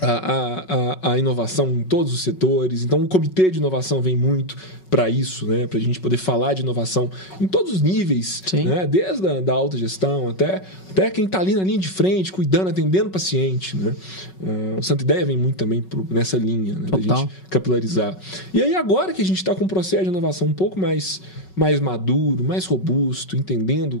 a, a, a inovação em todos os setores. Então, o comitê de inovação vem muito para isso, né? Para a gente poder falar de inovação em todos os níveis, né? Desde a da alta gestão até, até quem está ali na linha de frente, cuidando, atendendo o paciente, né? Uh, o Santa Ideia vem muito também por, nessa linha, né? Da gente capilarizar. E aí agora que a gente está com um processo de inovação um pouco mais mais maduro, mais robusto, entendendo o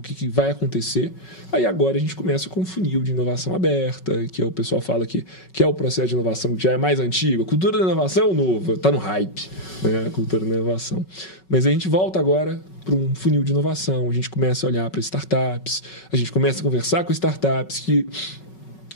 que, que, vai acontecer. Aí agora a gente começa com um funil de inovação aberta, que é o pessoal fala que, que é o processo de inovação que já é mais antigo. A cultura da inovação é novo, está no hype, né? a cultura da inovação. Mas a gente volta agora para um funil de inovação, a gente começa a olhar para startups, a gente começa a conversar com startups que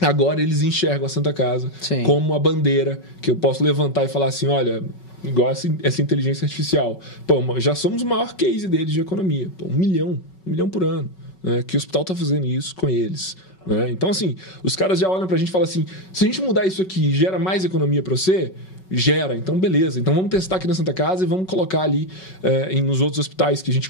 agora eles enxergam a Santa Casa Sim. como a bandeira que eu posso levantar e falar assim, olha, igual essa, essa inteligência artificial. Pô, já somos o maior case deles de economia. Pô, um milhão, um milhão por ano. Né? Que o hospital está fazendo isso com eles. Né? Então, assim, os caras já olham para a gente e falam assim: se a gente mudar isso aqui, gera mais economia para você, gera. Então, beleza. Então, vamos testar aqui na Santa Casa e vamos colocar ali é, em, nos outros hospitais que a gente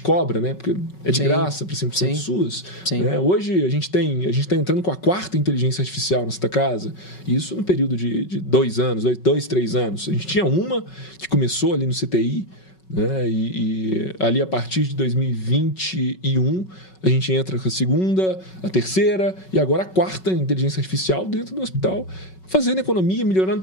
cobra, né? Porque é de Sim. graça para 100% Sim. SUS. Sim. Né? Hoje, a gente tem a gente está entrando com a quarta inteligência artificial na Santa Casa. Isso no período de, de dois anos, dois, dois, três anos. A gente tinha uma que começou ali no CTI, né? E, e, ali a partir de 2021 a gente entra com a segunda, a terceira e agora a quarta inteligência artificial dentro do hospital fazendo economia, melhorando o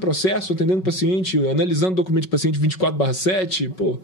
processo, atendendo o paciente, analisando o documento de paciente 24/7, pô,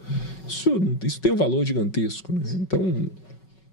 isso, isso tem um valor gigantesco, né? Então,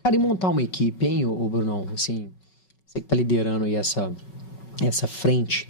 cara, e montar uma equipe, hein, o Brunão, assim, você que tá liderando aí essa essa frente,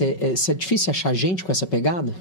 é, é difícil achar gente com essa pegada?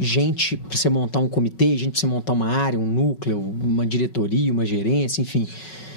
Gente para você montar um comitê, gente para você montar uma área, um núcleo, uma diretoria, uma gerência, enfim.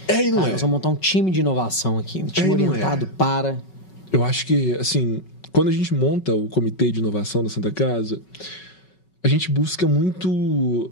É, não Cara, é. Nós vamos montar um time de inovação aqui, um time é, orientado é. para. Eu acho que, assim, quando a gente monta o comitê de inovação da Santa Casa, a gente busca muito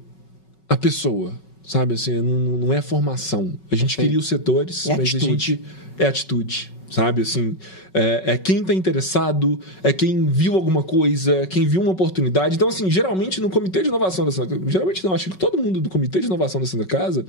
a pessoa, sabe? Assim, não, não é formação. A gente queria os setores, é mas atitude. a gente é atitude. Sabe, assim, é, é quem está interessado, é quem viu alguma coisa, quem viu uma oportunidade. Então, assim, geralmente no comitê de inovação da Santa Casa, geralmente não, acho que todo mundo do comitê de inovação da Santa Casa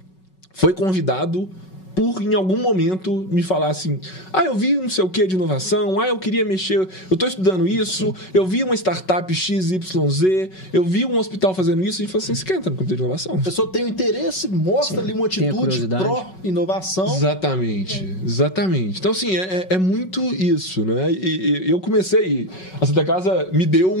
foi convidado por em algum momento me falar assim: ah, eu vi não sei o que de inovação, ah, eu queria mexer, eu estou estudando isso, eu vi uma startup XYZ, eu vi um hospital fazendo isso, e fala assim: você quer entrar no comitê de inovação? A pessoa tem um interesse, mostra Sim, ali uma atitude pró-inovação. Exatamente, é. exatamente. Então, assim, é, é muito isso, né? E, e eu comecei, a Santa Casa me deu um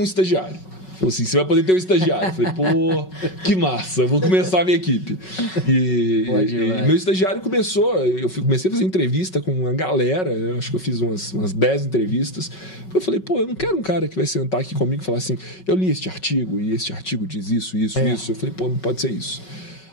estagiário. Falou assim: você vai poder ter um estagiário. Eu falei, pô, que massa, vou começar a minha equipe. E, Pode, e meu estagiário começou, eu comecei a fazer entrevista com uma galera, acho que eu fiz umas, umas 10 entrevistas. Eu falei, pô, eu não quero um cara que vai sentar aqui comigo e falar assim: eu li este artigo e este artigo diz isso, isso, é. isso. Eu falei, pô, não pode ser isso.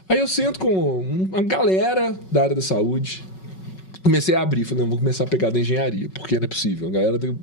Aí eu sento com uma galera da área da saúde, comecei a abrir, falei, não, vou começar a pegar da engenharia, porque não é possível. A galera tem... O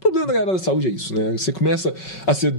problema da galera da saúde é isso, né? Você começa a ser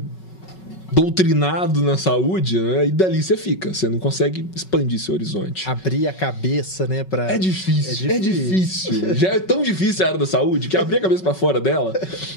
doutrinado na saúde, né? E dali você fica, você não consegue expandir seu horizonte. Abrir a cabeça, né, para É difícil, é difícil. É difícil. Já é tão difícil a área da saúde que abrir a cabeça para fora dela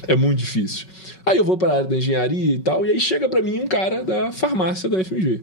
é muito difícil. Aí eu vou para a área da engenharia e tal, e aí chega para mim um cara da farmácia da FMG.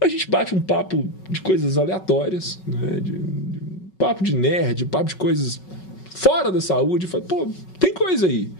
A gente bate um papo de coisas aleatórias, né? De, de, papo de nerd, papo de coisas fora da saúde. Fala, pô, tem coisa aí.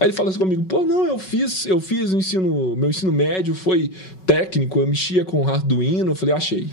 Aí ele fala assim comigo, pô, não, eu fiz, eu fiz o ensino, meu ensino médio foi técnico, eu mexia com Arduino, eu falei, achei.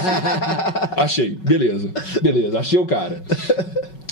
achei, beleza, beleza, achei o cara.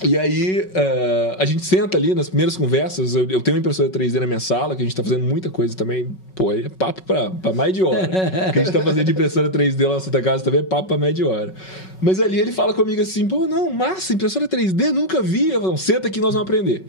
E aí, uh, a gente senta ali nas primeiras conversas. Eu, eu, tenho uma impressora 3D na minha sala, que a gente tá fazendo muita coisa também. Pô, é papo pra, pra mais de hora. que a gente tá fazendo de impressora 3D lá na Santa Casa também é papo pra mais de hora. Mas ali ele fala comigo assim: pô, não, massa, impressora 3D, nunca vi. Eu falo, senta aqui nós vamos aprender.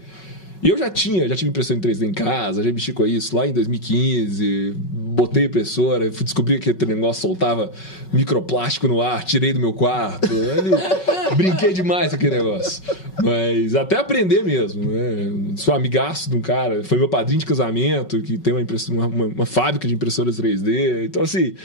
E eu já tinha, já tive impressão em 3D em casa, já mexi com isso lá em 2015, botei impressora, fui descobrir que aquele negócio soltava microplástico no ar, tirei do meu quarto. brinquei demais com aquele negócio. Mas até aprender mesmo, né? Sou amigaço de um cara, foi meu padrinho de casamento, que tem uma, uma, uma, fábrica de impressoras 3D. Então, assim,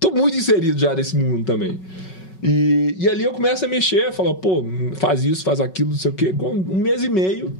tô muito inserido já nesse mundo também. E, e ali eu começo a mexer, falar, pô, faz isso, faz aquilo, não sei o quê. Com um mês e meio,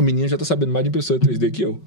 o menino já tá sabendo mais de impressora 3D que eu.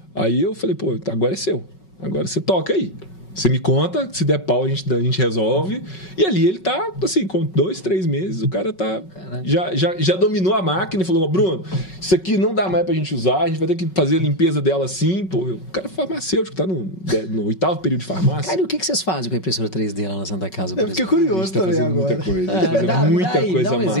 Aí eu falei, pô, agora é seu. Agora você toca aí. Você me conta, se der pau a gente, a gente resolve. E ali ele tá, assim, com dois, três meses, o cara tá. Já, já, já dominou a máquina e falou: Bruno, isso aqui não dá mais pra gente usar, a gente vai ter que fazer a limpeza dela assim. Pô, o cara é farmacêutico, tá no, no oitavo período de farmácia. Cara, e o que, que vocês fazem com a impressora 3D lá na Santa Casa? Eu fiquei curioso tá também fazendo agora. muita coisa. Ah, Tá fazendo dá, muita dá aí, coisa dá um massa.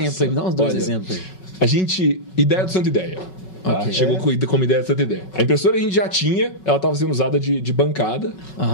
exemplo aí, dá uns dois Olha, exemplos aí. A gente. Ideia do Santa Ideia. Tá? Ok. Chegou com, como ideia Santa Ideia. A impressora a gente já tinha, ela estava sendo usada de, de bancada,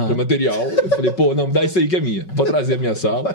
de material. Eu falei, pô, não, dá isso aí que é minha. Vou trazer a minha sala.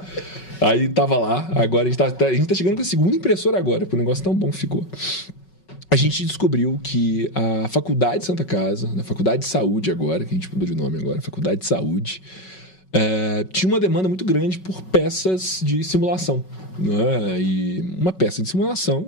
Aí tava lá, agora a gente tá, tá- a gente tá chegando com a segunda impressora agora, porque o negócio tão bom que ficou. A gente descobriu que a Faculdade de Santa Casa, a Faculdade de Saúde agora, que a gente mudou de nome agora, Faculdade de Saúde, eh, tinha uma demanda muito grande por peças de simulação. Né? E uma peça de simulação, né,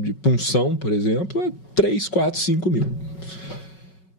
de punção, por exemplo, é 3, 4, 5 mil.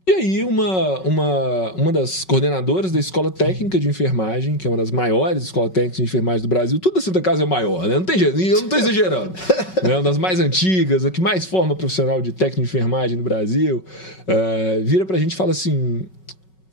E aí, uma, uma, uma das coordenadoras da Escola Técnica de Enfermagem, que é uma das maiores escolas técnicas de enfermagem do Brasil, tudo da Santa Casa é maior, né? Não tem jeito, eu não estou exagerando. né? Uma das mais antigas, a que mais forma profissional de técnico de enfermagem no Brasil, eh, vira pra gente e fala assim: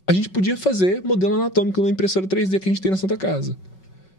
a gente podia fazer modelo anatômico na impressora 3D que a gente tem na Santa Casa.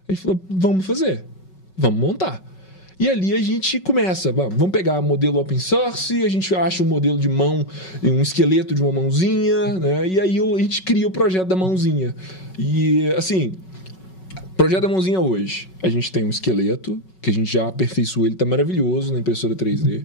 A gente falou: vamos fazer, vamos montar. E ali a gente começa, va- vamos pegar modelo open source, a gente acha um modelo de mão, um esqueleto de uma mãozinha, né? E aí a gente cria o projeto da mãozinha. E assim, projeto da mãozinha hoje, a gente tem um esqueleto, que a gente já aperfeiçoou, ele tá maravilhoso na impressora 3D.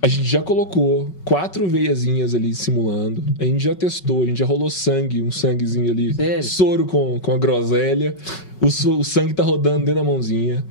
A gente já colocou quatro veiazinhas ali simulando. A gente já testou, a gente já rolou sangue, um sanguezinho ali, Sério? soro com, com a groselha. O, o sangue tá rodando dentro da mãozinha.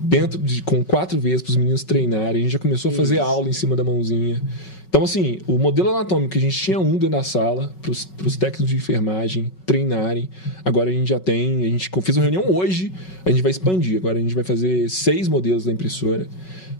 Dentro de, com quatro vezes para os meninos treinarem. A gente já começou a fazer aula em cima da mãozinha. Então, assim, o modelo anatômico a gente tinha um dentro da sala para os técnicos de enfermagem treinarem. Agora a gente já tem. A gente fez uma reunião hoje, a gente vai expandir. Agora a gente vai fazer seis modelos da impressora.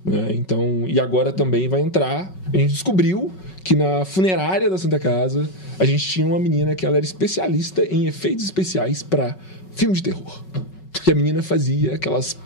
né? Então, e agora também vai entrar. A gente descobriu que na funerária da Santa Casa a gente tinha uma menina que ela era especialista em efeitos especiais para filme de terror. Que a menina fazia aquelas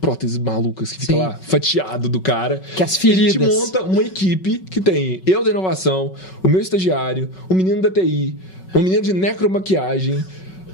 próteses malucas que fica Sim. lá fatiado do cara. Que as E a gente feridas. monta uma equipe que tem eu da inovação, o meu estagiário, o menino da TI, o menino de necromaquiagem,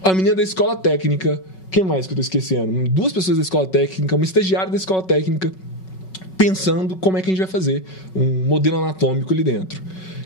a menina da escola técnica. Quem mais que eu tô esquecendo? Duas pessoas da escola técnica, uma estagiária da escola técnica, pensando como é que a gente vai fazer um modelo anatômico ali dentro.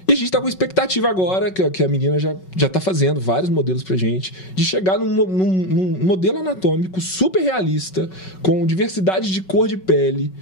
E a gente está com expectativa agora, que, a- que a menina já está fazendo vários modelos pra gente, de chegar num, num- num modelo anatômico super realista, com diversidade de cor de pele,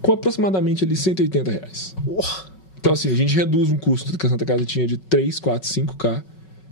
com aproximadamente ali 180 reais. Então, assim, a gente reduz um custo que a Santa Casa tinha de 3, 4, 5K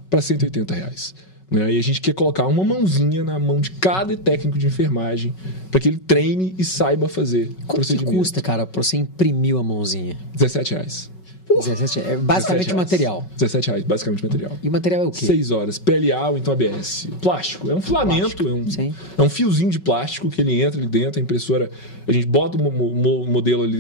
para 180 reais. Né? E a gente quer colocar uma mãozinha na mão de cada técnico de enfermagem para que ele treine e saiba fazer Quanto que custa, cara, pra você imprimir a mãozinha? 17 reais. 17, é 17 basicamente reais. material. 17 reais, basicamente material. E material é o quê? 6 horas, PLA ou então ABS. Plástico, é um filamento, é um, sim. é um fiozinho de plástico que ele entra ali dentro, a impressora, a gente bota o mo- mo- modelo ali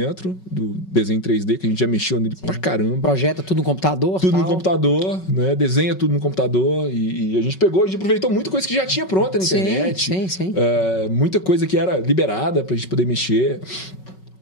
dentro do desenho 3D, que a gente já mexeu nele pra caramba. Projeta tudo no computador? Tudo no tal. computador, né? Desenha tudo no computador e, e a gente pegou, a gente aproveitou muita coisa que já tinha pronta na Sim, internet. sim, sim. É, muita coisa que era liberada pra gente poder mexer.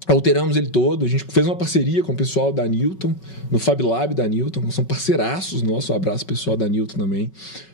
Alteramos ele todo, a gente fez uma parceria com o pessoal da Newton, no Fab Lab da Newton, são parceiraços nossos, um abraço pessoal da Newton também.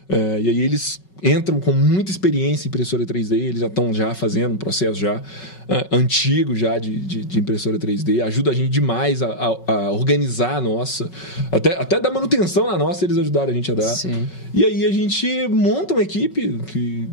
É, e aí eles entram com muita experiência em impressora 3D, eles já estão já fazendo um processo já ah, antigo já de, de, de impressora 3D, ajuda a gente demais a, a- a organizar a nossa, até, até da manutenção na nossa eles ajudaram a gente a dar. Sim. E aí a gente monta uma equipe que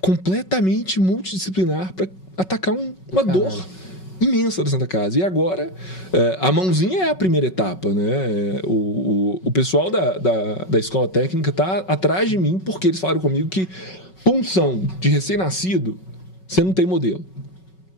completamente multidisciplinar para atacar um- uma Caralho. dor imensa da Santa Casa. E agora, é, a mãozinha é a primeira etapa, né? É, O, o, o pessoal da, da, da escola técnica tá atrás de mim porque eles falaram comigo que punção de recém-nascido, você não tem modelo.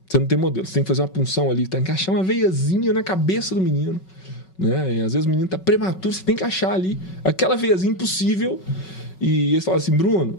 Você não tem modelo. Você tem que fazer uma punção ali, tá? encaixar uma veiazinha na cabeça do menino. Né? E às vezes o menino tá prematuro, você tem que achar ali aquela veiazinha impossível. E eles falam assim, Bruno,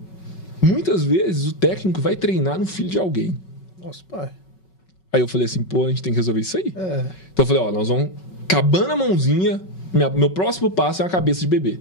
muitas vezes o técnico vai treinar no filho de alguém. Nossa, pai. Aí eu falei assim, pô, a gente tem que resolver isso aí. É. Então eu falei, ó, nós vamos acabando a mãozinha, minha- meu próximo passo é uma cabeça de bebê.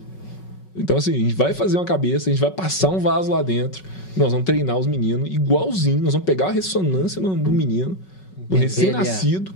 Então, assim, a gente vai fazer uma cabeça, a gente vai passar um vaso lá dentro, nós vamos treinar os meninos igualzinho, nós vamos pegar a ressonância no, do menino, do recém-nascido,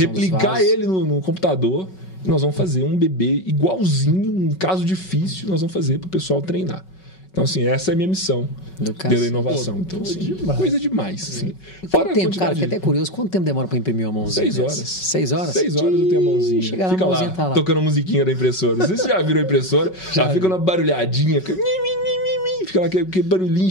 replicar ele no, no computador, e nós vamos fazer um bebê igualzinho, um caso difícil, nós vamos fazer para o pessoal treinar. Então, assim, essa é a minha missão cacete. inovação. Então, assim, demais. coisa demais, assim. Quanto Fora a tempo, cara? Fiquei até curioso. Quanto tempo demora pra imprimir uma mãozinha? Seis horas. Seis horas? Seis horas eu tenho a mãozinha. Chega lá, fica a mãozinha lá, tá lá. tocando a musiquinha da impressora. Vocês já viram a impressora? Já fica na barulhadinha, fica, mi, mi, mi, mi, mi, fica aquele barulhinho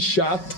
chato.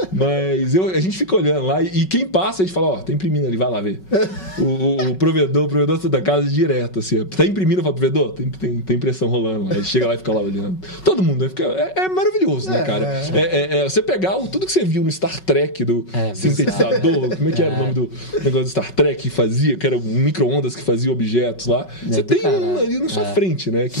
Mas eu, a gente fica olhando lá e, e quem passa, a gente fala, ó, tá imprimindo ali, vai lá ver. O, o- o provedor, o provedor da casa direto, assim, tá imprimindo, eu falo, provedor, tem, tem, tem impressão rolando. Aí chega lá e fica lá olhando. Todo mundo, né? Fica, é, é maravilhoso, né, É. cara? É, é- é você pegar tudo que você viu no Star Trek do É, sintetizador, como é que era o nome do negócio do Star Trek que fazia, que era um micro-ondas que fazia objetos lá. Você tem um caralho. ali na sua É. frente, né? Que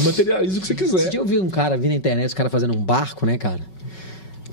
materializa o que você Esse quiser. dia eu vi um cara vir na internet, os caras fazendo um barco, né, cara?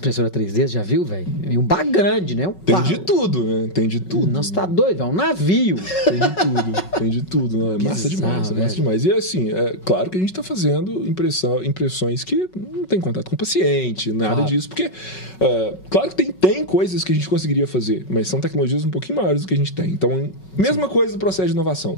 Impressora 3D, já viu, velho? E um bar grande, né? Um Tem de tudo, né? Tem de tudo. Nossa, tá doido, é um navio. Tem de tudo, tem de tudo, né? Massa demais, é massa demais. E assim, é claro que a gente está fazendo impressão, impressões que não tem contato com o paciente, nada disso, porque é, claro que tem, tem coisas que a gente conseguiria fazer, mas são tecnologias um pouquinho maiores do que a gente tem. Então, mesma coisa do processo de inovação.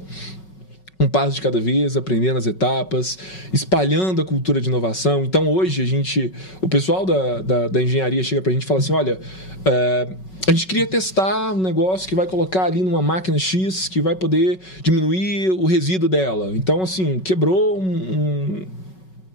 Um passo de cada vez, aprendendo as etapas, espalhando a cultura de inovação. Então, hoje, a gente. O pessoal da, da, da engenharia chega pra gente e fala assim: olha, é, a gente queria testar um negócio que vai colocar ali numa máquina X que vai poder diminuir o resíduo dela. Então, assim, quebrou um, um-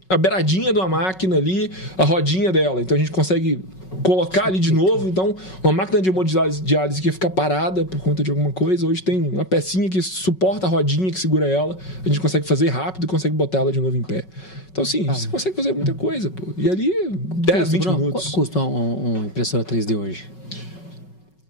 a beiradinha de uma máquina ali, a rodinha dela. Então a gente consegue colocar ali de novo. Então, uma máquina de hemodiálise diálise que ia ficar parada por conta de alguma coisa, hoje tem uma pecinha que suporta a rodinha que segura ela. A gente consegue fazer rápido e consegue botar ela de novo em pé. Então, assim, você consegue fazer muita coisa, pô. E ali, 10, 20 Bruno, minutos. Quanto custa um- um- uma impressora 3D hoje?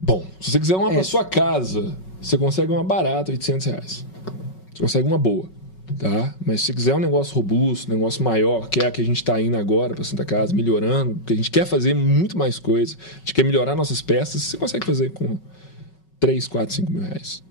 Bom, se você quiser uma É. pra sua casa, você consegue uma barata, 800 reais. Você consegue uma boa, tá? Mas se você quiser um negócio robusto, um negócio maior, que é a que a gente está indo agora para Santa Casa, melhorando, porque a gente quer fazer muito mais coisa, a gente quer melhorar nossas peças, você consegue fazer com 3, 4, 5 mil reais.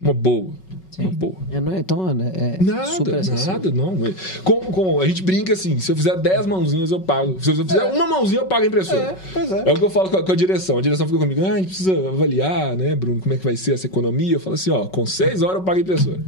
Uma boa. Uma boa. É, não é, então, é Nada, super acessível. nada, não. Com, com- a gente brinca assim: se eu fizer 10 mãozinhas, eu pago. Se eu fizer uma mãozinha, eu pago a impressora. É, pois é. É o que eu falo com a, com a direção. A direção fica comigo: ah, a gente precisa avaliar, né, Bruno, como é que vai ser essa economia. Eu falo assim: ó, com 6 horas eu pago a impressora.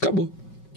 Acabou.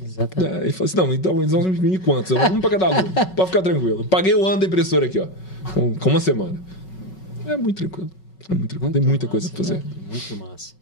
Exatamente. É, ele falou assim: não, então eles vão imprimir quantos? Eu, Um pra cada aluno. Pode ficar tranquilo. Paguei o ano da impressora aqui, ó, com, com uma semana. É muito tranquilo. É muito tranquilo. Tem muita coisa pra fazer. né? Muito massa.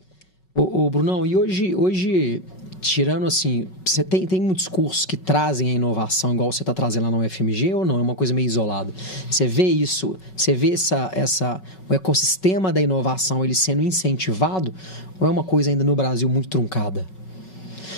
Ô, ô, Brunão, e hoje, hoje, tirando assim, você tem, tem muitos cursos que trazem a inovação igual você está trazendo lá no UFMG ou não? É uma coisa meio isolada. Você vê isso, você vê essa, essa, o ecossistema da inovação ele sendo incentivado ou é uma coisa ainda no Brasil muito truncada?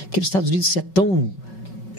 Porque nos Estados Unidos isso é tão...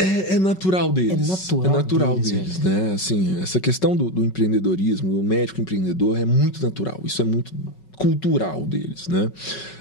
É, é natural deles. É natural É natural deles, deles, né? Assim, essa questão do, do empreendedorismo, do médico empreendedor, é muito natural. Isso é muito cultural deles, né?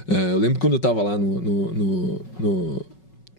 É, eu lembro quando eu estava lá no, no- no-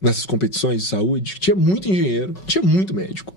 nessas competições de saúde, que tinha muito engenheiro, tinha muito médico.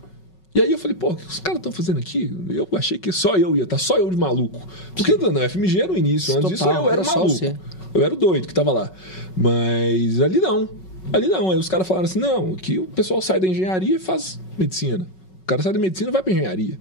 E aí eu falei, pô, o que os caras estão fazendo aqui? Eu achei que só eu ia estar, só eu de maluco. Porque na FMG no início, antes disso eu era, era só maluco. você. Eu era o doido que tava lá. Mas ali não. Ali não. Aí os caras falaram assim: não, que o pessoal sai da engenharia e faz medicina. O cara sai da medicina e vai pra engenharia.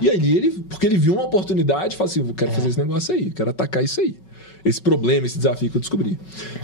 E aí ele, porque ele viu uma oportunidade, fala assim: eu quero fazer esse negócio aí, quero atacar isso aí. Esse problema, esse desafio que eu descobri.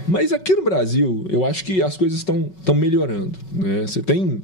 Mas aqui no Brasil, eu acho que as coisas estão estão melhorando. Né? Você tem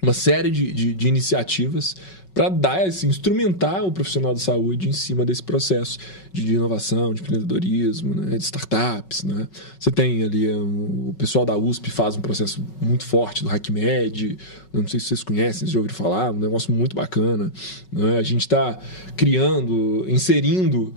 uma série de, de, de iniciativas para dar esse instrumentar o profissional de saúde em cima desse processo de, inovação, de empreendedorismo, né, de startups, né? Você tem ali um, o pessoal da USP faz um processo muito forte do HackMed, não sei se vocês conhecem, se já ouviram falar, um negócio muito bacana. Né? A gente está criando, inserindo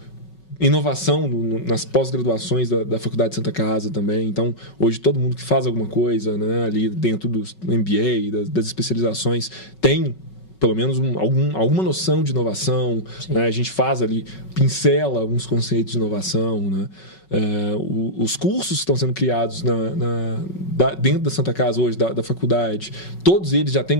inovação no- nas pós-graduações da, da Faculdade de Santa Casa também. Então, hoje todo mundo que faz alguma coisa né, ali dentro do MBA, das, das especializações, tem pelo menos um- algum, alguma noção de inovação. né? A gente faz ali, pincela alguns conceitos de inovação. Né? É, os cursos que estão sendo criados na, na- da- dentro da Santa Casa hoje, da, da faculdade, todos eles já têm,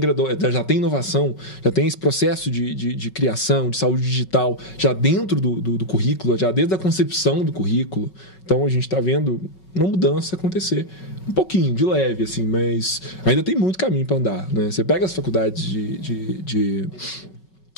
já têm inovação, já tem esse processo de, de, de criação, de saúde digital, já dentro do, do, do currículo, já desde a concepção do currículo. Então a gente está vendo uma mudança acontecer. Um pouquinho, de leve, assim, mas ainda tem muito caminho para andar. Né? Você pega as faculdades de, de, de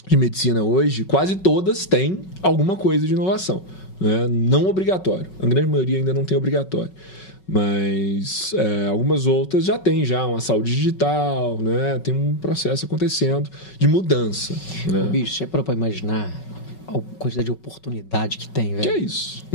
de medicina hoje, quase todas têm alguma coisa de inovação. Né? Não obrigatório. A grande maioria ainda não tem obrigatório. Mas é, algumas outras já tem já uma saúde digital, né? Tem um processo acontecendo de mudança. Né? Bicho, parou para imaginar a quantidade de oportunidade que tem, velho? Que é isso?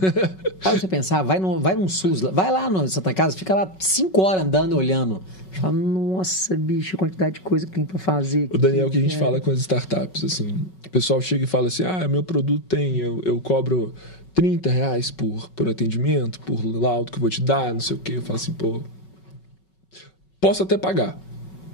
Para você pensar, vai, no, vai num SUS, vai lá no Santa Casa, fica lá cinco horas andando, olhando. Fala, nossa, bicho, a quantidade de coisa que tem para fazer. O Daniel, que a gente é. fala com as startups, assim, o pessoal chega e fala assim, ah, meu produto tem, eu, eu cobro 30 reais por, por atendimento, por laudo que eu vou te dar, não sei o quê. Eu falo assim, pô, posso até pagar,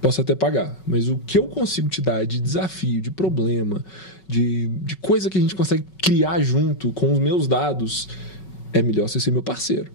posso até pagar, mas o que eu consigo te dar de desafio, de problema, de, de coisa que a gente consegue criar junto com os meus dados, é melhor você ser meu parceiro.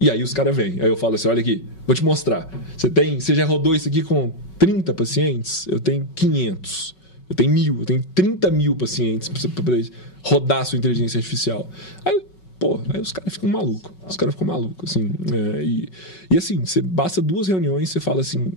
E aí os caras vêm. Aí eu falo assim: olha aqui, vou te mostrar. Você tem, você já rodou isso aqui com 30 pacientes? Eu tenho 500. Eu tenho mil, eu tenho 30 mil pacientes para poder rodar sua inteligência artificial. Aí, pô, aí os caras ficam malucos. Os caras ficam malucos, assim. É, e, e assim, você basta duas reuniões, você fala assim: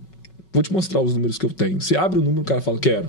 vou te mostrar os números que eu tenho. Você abre o número, o cara fala: quero.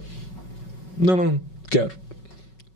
Não, não, quero.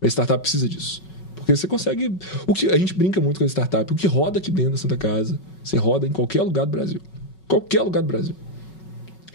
A startup precisa disso. Porque você consegue. O que a gente brinca muito com a startup. O que roda aqui dentro da Santa Casa, você roda em qualquer lugar do Brasil. Qualquer lugar do Brasil.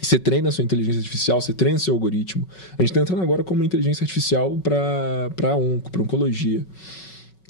Você treina a sua inteligência artificial, você treina seu algoritmo. A gente está entrando agora com uma inteligência artificial para onco, para oncologia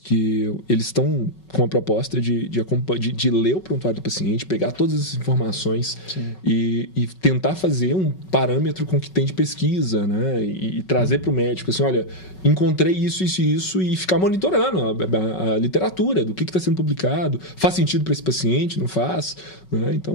que eles estão com a proposta de, de, de, de, ler o prontuário do paciente, pegar todas as informações e, e, tentar fazer um parâmetro com o que tem de pesquisa, né? E, e trazer para o médico assim, olha, encontrei isso, isso e isso, e ficar monitorando a, a, a literatura, do que está sendo publicado, faz sentido para esse paciente, não faz? Né? Então,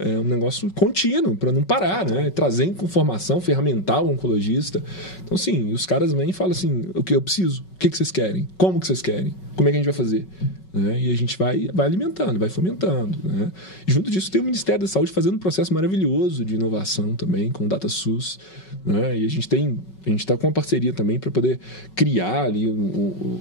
é, é, um negócio contínuo, para não parar, né? Trazer informação ferramental ao oncologista. Então, sim, os caras vêm e falam assim, o que eu preciso? O que, que vocês querem? Como que vocês querem? Querem. Como é que a gente vai fazer? Né? E a gente vai, vai alimentando, vai fomentando. Né? Junto disso tem o Ministério da Saúde fazendo um processo maravilhoso de inovação também com o DataSUS. Né? E a gente tem, a gente está com uma parceria também para poder criar ali, um, um,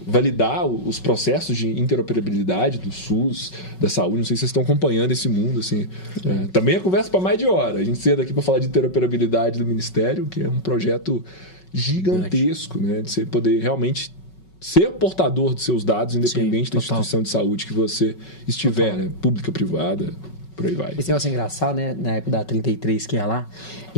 validar os processos de interoperabilidade do SUS, da saúde. Não sei se vocês estão acompanhando esse mundo. Assim. É, também é conversa para mais de hora. A gente saiu daqui para falar de interoperabilidade do Ministério, que é um projeto gigantesco, né? De você poder realmente ser portador de seus dados, independente Sim, da instituição de saúde que você estiver, né? pública, privada, por aí vai. Esse negócio é engraçado, né? Na época da 33, que é lá, a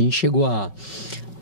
gente chegou a,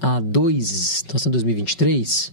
a dois, nós estamos em 2023,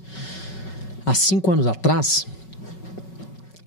há cinco anos atrás,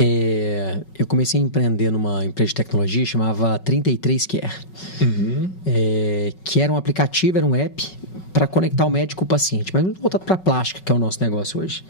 é, eu comecei a empreender numa empresa de tecnologia chamava 33 Care, uhum. é, que era um aplicativo, era um app para conectar o médico com o paciente, mas muito voltado para a plástica, que é o nosso negócio hoje.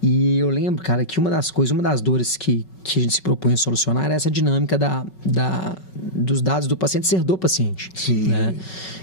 E eu lembro, cara, que uma das coisas, uma das dores que, que a gente se propõe a solucionar era essa dinâmica da, da, dos dados do paciente ser do paciente. Sim. Né?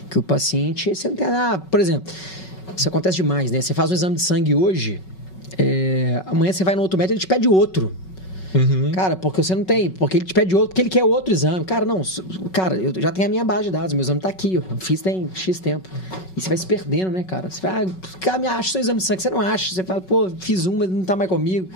Que o paciente, você não tem, ah, por exemplo, isso acontece demais, né? Você faz um exame de sangue hoje, é, amanhã você vai no outro médico e ele te pede outro. Cara, porque você não tem. Porque ele te pede outro, porque ele quer outro exame. Cara, não. Cara, eu já tenho a minha base de dados, meu exame tá aqui. Eu fiz tem X tempo. E você vai se perdendo, né, cara? Você vai, ah, cara, me acha seu exame de sangue. Você não acha. Você fala, pô, fiz um, mas não tá mais comigo.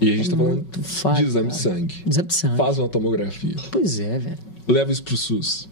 E a gente é tá falando de exame cara. de sangue. Exame de sangue. Faz uma tomografia. Pois é, velho. Leva isso pro SUS.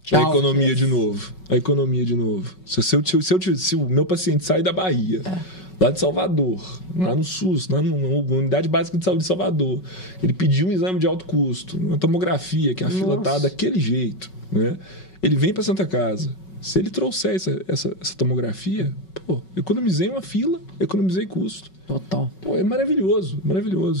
Tchau, a economia de novo. A economia de novo. Se, se, se, se, se o meu paciente sai da Bahia. É lá de Salvador, lá no SUS, lá na Unidade Básica de Saúde de Salvador. Ele pediu um exame de alto custo, uma tomografia, que a Nossa. fila tá daquele jeito. Né? Ele vem para Santa Casa. Se ele trouxer essa, essa, essa, tomografia, pô, economizei uma fila, economizei custo. Total. Pô, é maravilhoso, maravilhoso.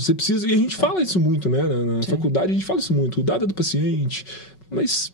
Você precisa. E a gente fala isso muito, né? Na, na faculdade a gente fala isso muito. O dado é do paciente. Mas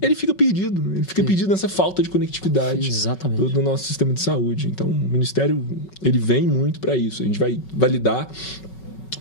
ele fica perdido. Ele fica perdido nessa falta de conectividade do, do, nosso sistema de saúde. Então, o Ministério ele vem muito para isso. A gente vai validar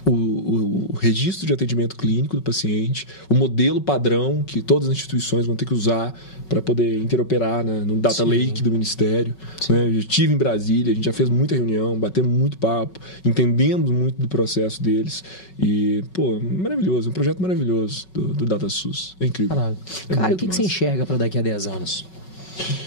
o, o, o, registro de atendimento clínico do paciente, o modelo padrão que todas as instituições vão ter que usar para poder interoperar né, no data Sim. lake do Ministério. Né? Eu estive em Brasília, a gente já fez muita reunião, batemos muito papo, entendendo muito do processo deles. E, pô, maravilhoso, um projeto maravilhoso do, do DataSUS. É incrível. Caralho. É Cara, o que, que você enxerga para daqui a 10 anos?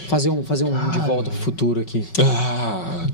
Fazer um, fazer um de volta pro futuro aqui. Ah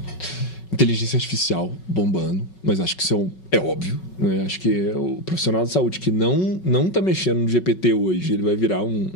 inteligência artificial bombando, mas acho que isso é, é óbvio. Né? Acho que o profissional de saúde que não não está mexendo no GPT hoje, ele vai virar um,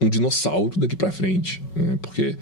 um dinossauro daqui para frente, né? porque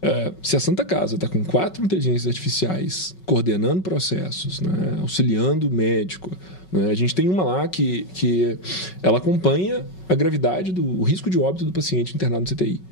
é, se a Santa Casa está com quatro inteligências artificiais coordenando processos, né, auxiliando o médico, né, a gente tem uma lá que, que ela acompanha a gravidade do risco de óbito do paciente internado no CTI,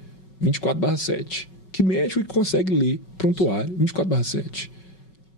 24/7. Que médico que consegue ler prontuário 24/7?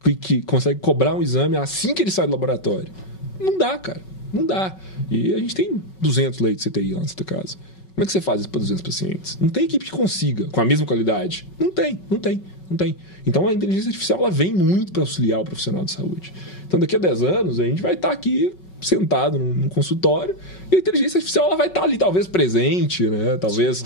Que, que consegue cobrar um exame assim que ele sai do laboratório? Não dá, cara. Não dá. E a gente tem 200 leitos de CTI lá na Santa Casa. Como é que você faz isso para 200 pacientes? Não tem equipe que consiga com a mesma qualidade. Não tem, não tem, não tem. Então a inteligência artificial ela vem muito para auxiliar o profissional de saúde. Então daqui a 10 anos a gente vai estar tá aqui sentado num, consultório e a inteligência artificial ela vai estar tá ali talvez presente, né? talvez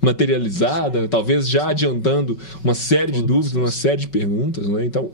materializada, talvez já adiantando uma série de dúvidas, uma série de perguntas. Né? Então,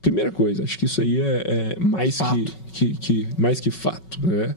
primeira coisa, acho que isso aí é, é mais, que, que, que, mais que fato. Né?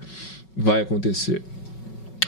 Vai acontecer.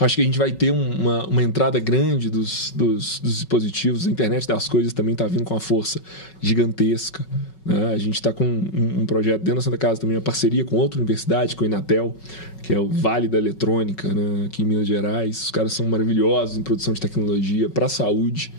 Acho que a gente vai ter uma, uma entrada grande dos, dos, dos, dispositivos. A internet das coisas também está vindo com uma força gigantesca. Né? A gente está com um, um, projeto dentro da Santa Casa também, uma parceria com outra universidade, com a Inatel, que é o Vale da Eletrônica, né? aqui em Minas Gerais. Os caras são maravilhosos em produção de tecnologia para a saúde.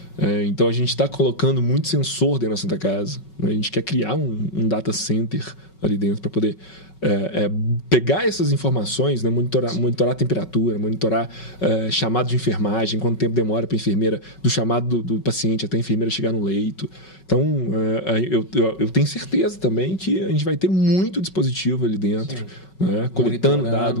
É, então a gente está colocando muito sensor dentro da Santa Casa. Né? A gente quer criar um, um data center ali dentro para poder é, é, pegar essas informações, né, monitorar, monitorar a temperatura, monitorar é, chamado de enfermagem, quanto tempo demora para a enfermeira, do chamado do, do, paciente até a enfermeira chegar no leito. Então, é, é, eu, eu, eu, tenho certeza também que a gente vai ter muito dispositivo ali dentro, né, coletando dados,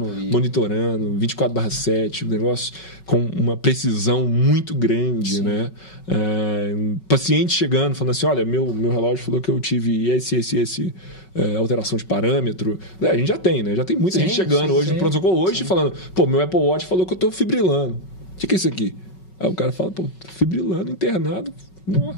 monitorando, 24/7, um negócio com uma precisão muito grande. Né? É, paciente chegando, falando assim: olha, meu, meu relógio falou que eu tive esse, esse, esse é, alteração de parâmetro. Né? A gente já tem, né? Já tem muita sim, gente chegando sim, hoje no protocolo hoje falando, pô, meu Apple Watch falou que eu tô fibrilando. O que, que é isso aqui? Aí o cara fala, pô, fibrilando, internado,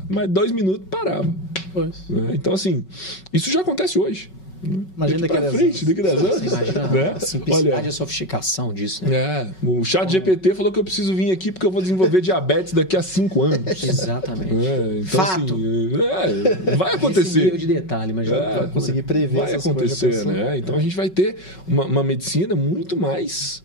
mais dois minutos parava. Né? Então, assim, isso já acontece hoje. Imagina daqui a 10 anos. Daqui a 10 anos. Imagina né? a simplicidade Olha, e a sofisticação disso. Né? É, o chat GPT falou que eu preciso vir aqui porque eu vou desenvolver diabetes daqui a 5 anos. Exatamente. É, então, assim, Fato. Assim, é, vai acontecer. Esse de detalhe, mas é, vai conseguir prever Vai acontecer, né? Então a gente vai ter uma, uma medicina muito mais,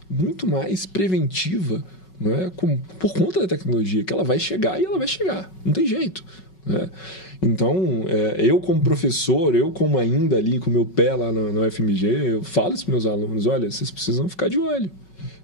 muito mais preventiva né? Com, por conta da tecnologia, que ela vai chegar e ela vai chegar. Não tem jeito. Né? Então, é, eu como professor, eu como ainda ali com meu pé lá no, no FMG, eu falo isso para meus alunos, olha, vocês precisam ficar de olho.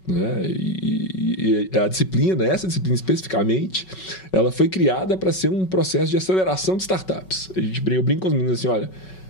Né? E, e, a disciplina, essa disciplina especificamente, ela foi criada para ser um processo de aceleração de startups. A gente eu brinco com os meninos assim, olha,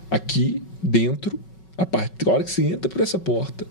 aqui dentro, a, parte, a hora que você entra por essa porta,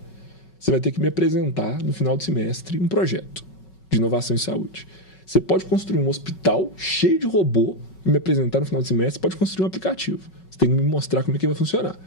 você vai ter que me apresentar no final do semestre um projeto de inovação em saúde. Você pode construir um hospital cheio de robô me apresentar no final do semestre, você pode construir um aplicativo. Você tem que me mostrar como é que vai funcionar.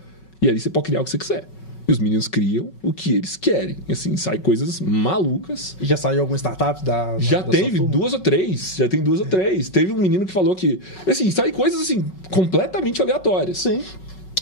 E ali você pode criar o que você quiser. E os meninos criam o que eles querem. E assim, sai coisas malucas. E já saiu alguma startup da. Já da teve duas ou três. Já tem duas ou três. Teve um menino que falou que. Assim, sai coisas assim, completamente aleatórias. Sim.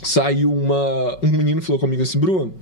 Saiu uma. Um menino falou comigo assim, Bruno,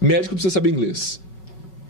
médico precisa saber inglês.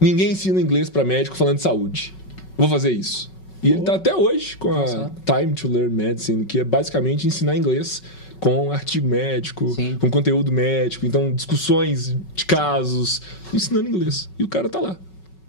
Ninguém ensina inglês para médico falando de saúde. Vou fazer isso. E ele está até hoje com a Time to Learn Medicine, que é basicamente ensinar inglês com artigo médico, Sim. com conteúdo médico, então discussões de casos, ensinando inglês. E o cara está lá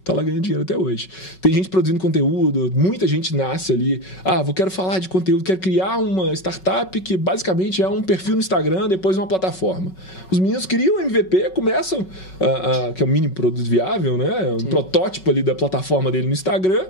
tá lá ganhando dinheiro até hoje. Tem gente produzindo conteúdo, muita gente nasce ali. Ah, vou quero falar de conteúdo, quero criar uma startup que basicamente é um perfil no Instagram, depois uma plataforma. Os meninos criam o MVP, começam, uh, uh, que é um mini produto viável, né? Um Sim. protótipo ali da plataforma dele no Instagram.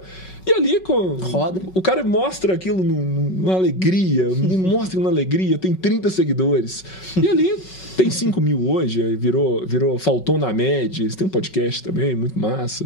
E ali com. Roda. O cara mostra aquilo numa alegria, mostra uma alegria, tem 30 seguidores. E ali tem 5 mil hoje, virou, virou Faltou na Média. Têm um podcast também, muito massa.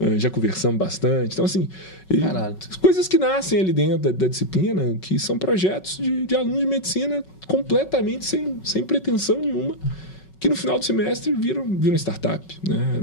Eh, já conversamos bastante. Então, assim, coisas que nascem ali dentro da, da disciplina, que são projetos de, de alunos de medicina completamente sem, sem pretensão nenhuma, que no final do semestre viram, viram startup. Né?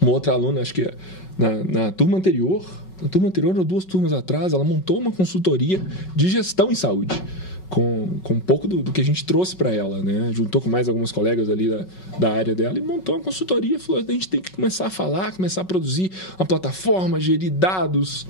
Uma outra aluna, acho que na, na turma anterior, na turma anterior, ou duas turmas atrás, ela montou uma consultoria de gestão em saúde com, com um pouco do, do que a gente trouxe para ela, né? Juntou com mais alguns colegas ali da, da área dela e montou uma consultoria falou: a gente tem que começar a falar, começar a produzir uma plataforma, gerir dados.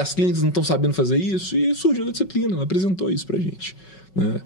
As clínicas não estão sabendo fazer isso e surgiu a disciplina, ela apresentou isso para a gente, né?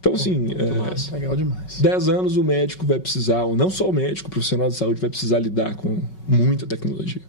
Então, assim, é, legal demais. 10 anos o médico vai precisar, ou não só o médico, o profissional de saúde vai precisar lidar com muita tecnologia.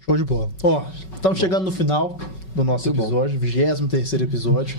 Show de bola. Ó, estamos chegando no final do nosso Muito episódio, 23 episódio.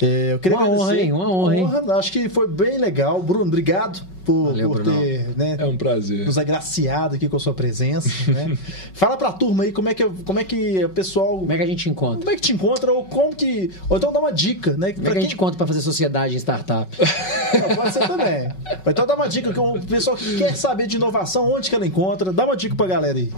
É, eu queria uma honra, hein? Uma honra, hein? Acho que foi bem legal. Bruno, obrigado por, Valeu, por ter né, é um prazer. nos agraciado aqui com a sua presença. Né? Fala pra turma aí como é, que, como é que o pessoal. Como é que a gente encontra? Como é que te encontra? Ou como que. Ou então dá uma dica, né? Como é que a gente encontra pra fazer sociedade em startup? pode ser também. Então dá uma dica que o pessoal que quer saber de inovação, onde que ela encontra, dá uma dica pra galera aí.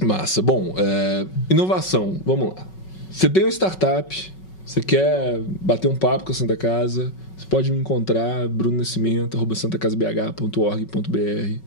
Massa. Bom, é, inovação, vamos lá. Você tem uma startup, você quer bater um papo com a Santa Casa, você pode me encontrar, Bruno Nascimento, arroba santacasabh.org.br.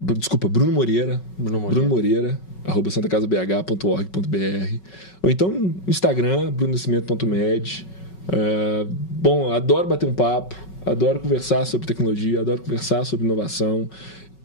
Desculpa, Bruno Moreira. Bruno Moreira. Bruno Moreira arroba santacasabh.org.br. Ou então Instagram, brunonascimento.med. Uh, bom, adoro bater um papo, adoro conversar sobre tecnologia, adoro conversar sobre inovação.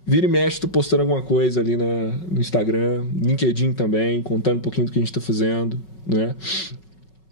Vira e mexe, tô postando alguma coisa ali na, no Instagram, LinkedIn também, contando um pouquinho do que a gente está fazendo, né?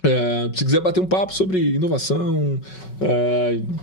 É, se quiser bater um papo sobre inovação,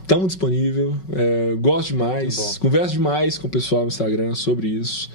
estamos é, disponível. É, gosto demais, converso demais com o pessoal no Instagram sobre isso.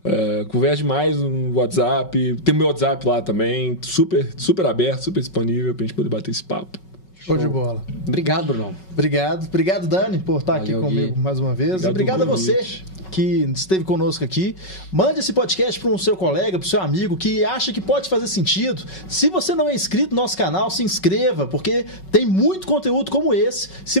É, converso demais no WhatsApp, tem meu WhatsApp lá também, super, super aberto, super disponível para a gente poder bater esse papo. Show de bola. Obrigado, Bruno. Obrigado. Obrigado, Dani, por estar Valeu, aqui comigo Gui. mais uma vez. Obrigado, Obrigado a você que esteve conosco aqui. Mande esse podcast para um seu colega, para o seu amigo que acha que pode fazer sentido. Se você não é inscrito no nosso canal, se inscreva, porque tem muito conteúdo como esse. Se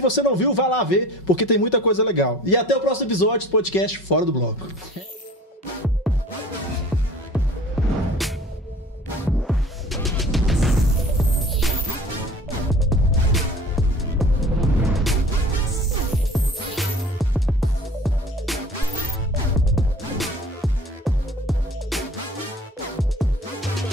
você não viu, vá lá ver, porque tem muita coisa legal. E até o próximo episódio do podcast Fora do Bloco.